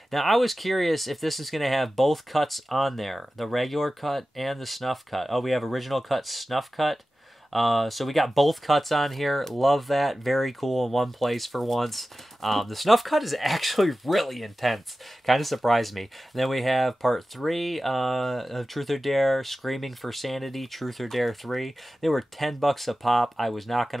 Now, I was curious if this is going to have both cuts on there the regular cut and the snuff cut. Oh, we have original cut, snuff cut. Uh, so we got both cuts on here. Love that. Very cool in one place for once. Um, the snuff cut is actually really intense. Kind of surprised me. And then we have part three uh, of Truth or Dare, Screaming for Sanity, Truth or Dare 3. They were 10 bucks a pop. I was not going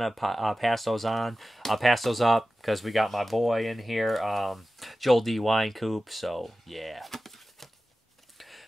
to uh, pass those on. I'll pass those up because we got my boy in here, um, Joel D. Wynkoop. So, yeah.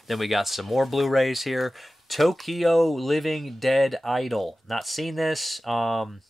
Then we got some more Blu-rays here. Tokyo Living Dead Idol. Not seen this. Um,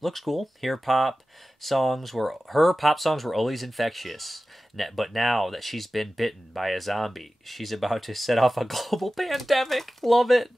looks cool. Here pop songs were her pop songs were always infectious. But now that she's been bitten by a zombie, she's about to set off a global pandemic. Love it.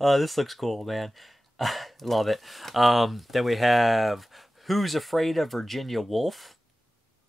Uh, this looks cool, man. love it. Um, then we have Who's Afraid of Virginia Woolf?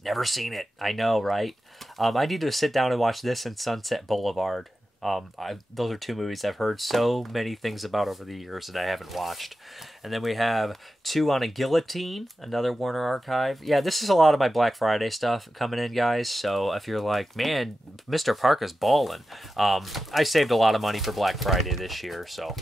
Never seen it. I know, right? Um, I need to sit down and watch this and Sunset Boulevard. Um, I, those are two movies I've heard so many things about over the years that I haven't watched. And then we have Two on a Guillotine, another Warner Archive. Yeah, this is a lot of my Black Friday stuff coming in, guys. So if you're like, man, Mr. Park is balling, um, I saved a lot of money for Black Friday this year. So,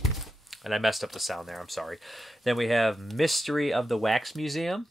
and I messed up the sound there. I'm sorry. Then we have Mystery of the Wax Museum.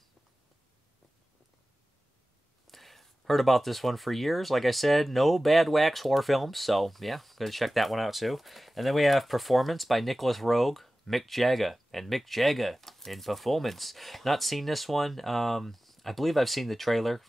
Heard about this one for years. Like I said, no bad wax horror films, so yeah, gonna check that one out too. And then we have Performance by Nicolas Roeg, Mick Jagger, and Mick Jagger in Performance. Not seen this one. Um, I believe I've seen the trailer,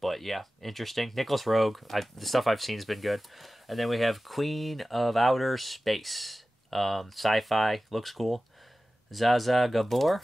but yeah, interesting. Nicolas Roeg, I, the stuff I've seen has been good. And then we have Queen of Outer Space, um, sci-fi, looks cool. Zsa Gabor,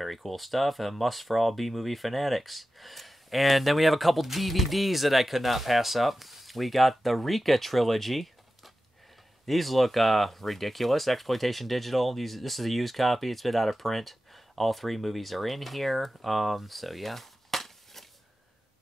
very cool stuff. A must for all B movie fanatics. And then we have a couple DVDs that I could not pass up. We got the Rika trilogy. These look uh, ridiculous. Exploitation Digital. These this is a used copy. It's been out of print. All three movies are in here. Um, so yeah,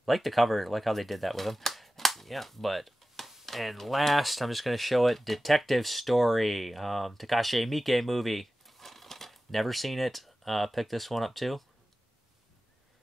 like the cover. Like how they did that with them. Yeah, but and last, I'm just gonna show it. Detective Story. Um, Takashi Miike movie. Never seen it uh, picked this one up too.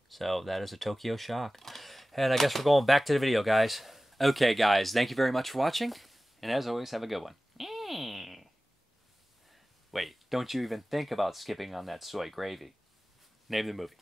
So that is a Tokyo Shock. And I guess we're going back to the video, guys. Okay, guys, thank you very much for watching. And as always, have a good one. Wait, don't you even think about skipping on that soy gravy. Name the movie.